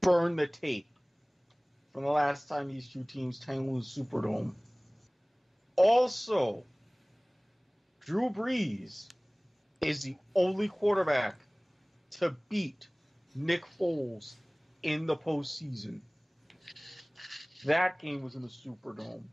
burn the tape from the last time these two teams tangled the Superdome. Also, Drew Brees is the only quarterback to beat Nick Foles in the postseason. That game was in the Superdome.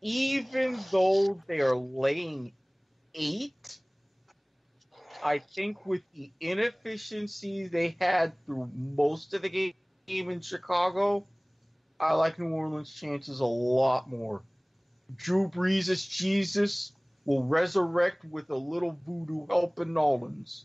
Even though they are laying eight, I think with the inefficiencies they had through most of the game in Chicago, I like New Orleans' chances a lot more. Drew Brees as Jesus will resurrect with a little voodoo help in Nolans.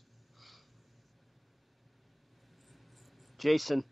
Jason.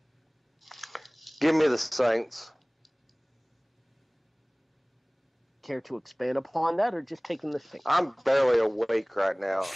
Give me the Saints. Care to expand upon that or just taking the Saints? I'm barely awake right now.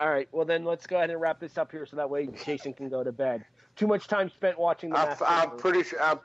All right, well then let's go ahead and wrap this up here so that way Jason can go to bed. Too much time spent watching the I'm. I'm pretty sure. I'm,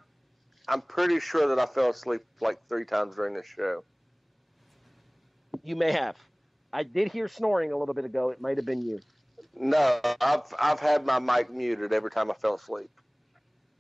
I'm pretty sure that I fell asleep like three times during this show. You may have. I did hear snoring a little bit ago. It might have been you. No, I've I've had my mic muted every time I fell asleep.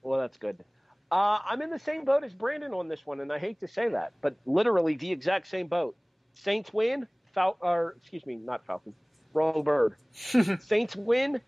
Well, that's good. Uh, I'm in the same boat as Brandon on this one, and I hate to say that, but literally the exact same boat. Saints win. Fal- or excuse me, not Falcon. Wrong bird. Saints win.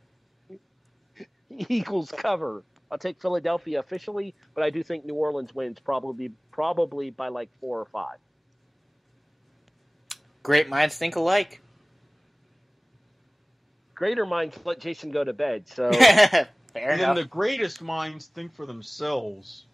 Eagles cover. I'll take Philadelphia officially, but I do think New Orleans wins probably probably by like four or five. Great minds think alike. Greater minds let Jason go to bed. So Fair and enough. then the greatest minds think for themselves.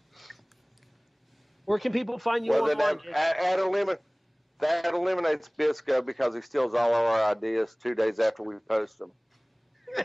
where can people find you Well, online? that, Jason? that, that, elim- that eliminates Bisco because he steals all our ideas two days after we post them.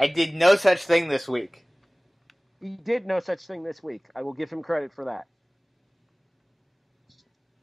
I did no such thing this week. He did no such thing this week. I will give him credit for that.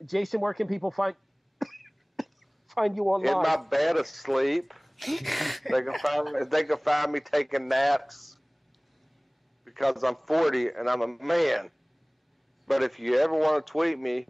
Jason, where can people find find you online? In my bed asleep, they can find me, they can find me taking naps because I'm 40 and I'm a man. But if you ever want to tweet me,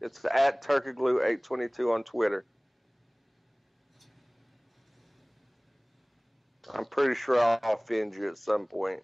it's at turkeyglue822 on Twitter. I'm pretty sure I'll offend you at some point.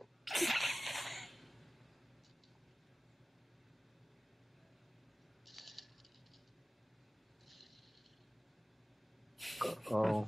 Oh.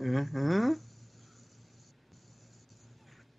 mm-hmm.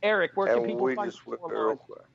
Erik, where can And people we find just you went online? real quick.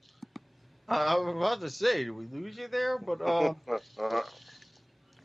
I was about to say, did we lose you there? But um,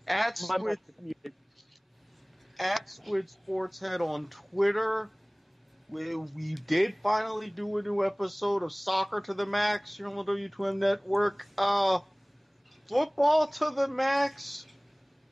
at My Squid, mic is muted. at Squid Sports Head on Twitter, we, we did finally do a new episode of Soccer to the Max here on the W2M Network. Uh, football to the max?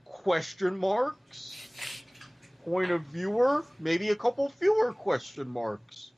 Question marks. Point of viewer? Maybe a couple fewer question marks.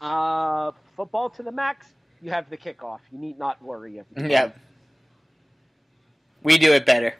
Uh, football to the max. You have the kickoff. You need not worry. Yep. We do it better.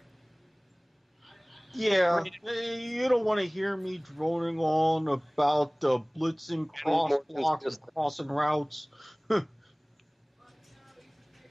Yeah, you don't want to hear me droning on about the blitzing cross more blocks and consistent. crossing routes.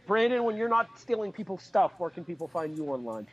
Brandon, when you're not stealing people's stuff, where can people find you online?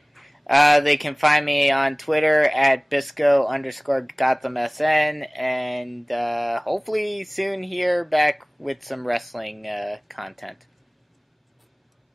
Uh, they can find me on Twitter at Bisco underscore Gotham SN, and uh, hopefully soon here back with some wrestling uh, content.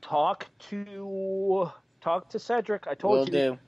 Talk to talk to Cedric. I told Will you. do.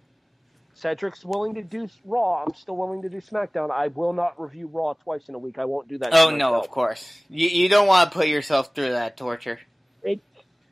Cedric's willing to do Raw. I'm still willing to do SmackDown. I will not review Raw twice in a week. I won't do that. Oh no, of course. You you don't want to put yourself through that torture.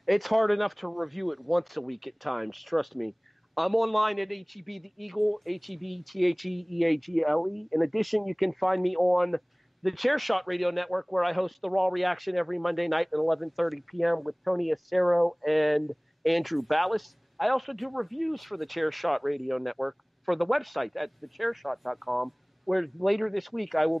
It's hard enough to review it once a week at times. Trust me. I'm online at HEB the Eagle, H E B T H E E A G L E. In addition, you can find me on the Chairshot Radio Network, where I host the Raw Reaction every Monday night at 11:30 p.m. with Tony Acero and Andrew Ballas. I also do reviews for the Chairshot Radio Network for the website at thechairshot.com, where later this week I will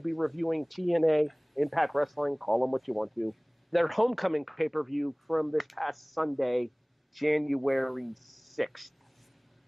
be reviewing TNA, Impact Wrestling, call them what you want to, their homecoming pay per view from this past Sunday, January 6th.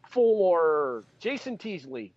For Jason Teasley,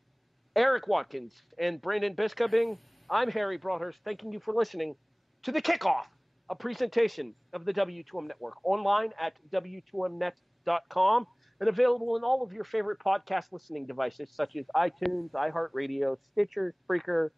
Erik Watkins, and Brandon Biskobing, I'm Harry Broadhurst, thanking you for listening to The Kickoff, a presentation of the W2M Network, online at W2Mnet.com and available in all of your favorite podcast listening devices such as iTunes, iHeartRadio, Stitcher, Spreaker,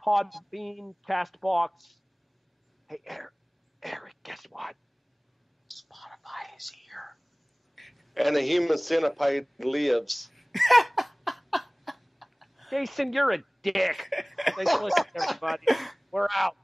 Podbean, Castbox. Hey, Erik, Erik, guess what? Spotify is here. And the human centipede lives. Jason, you're a dick. Thanks for listening, everybody. We're out.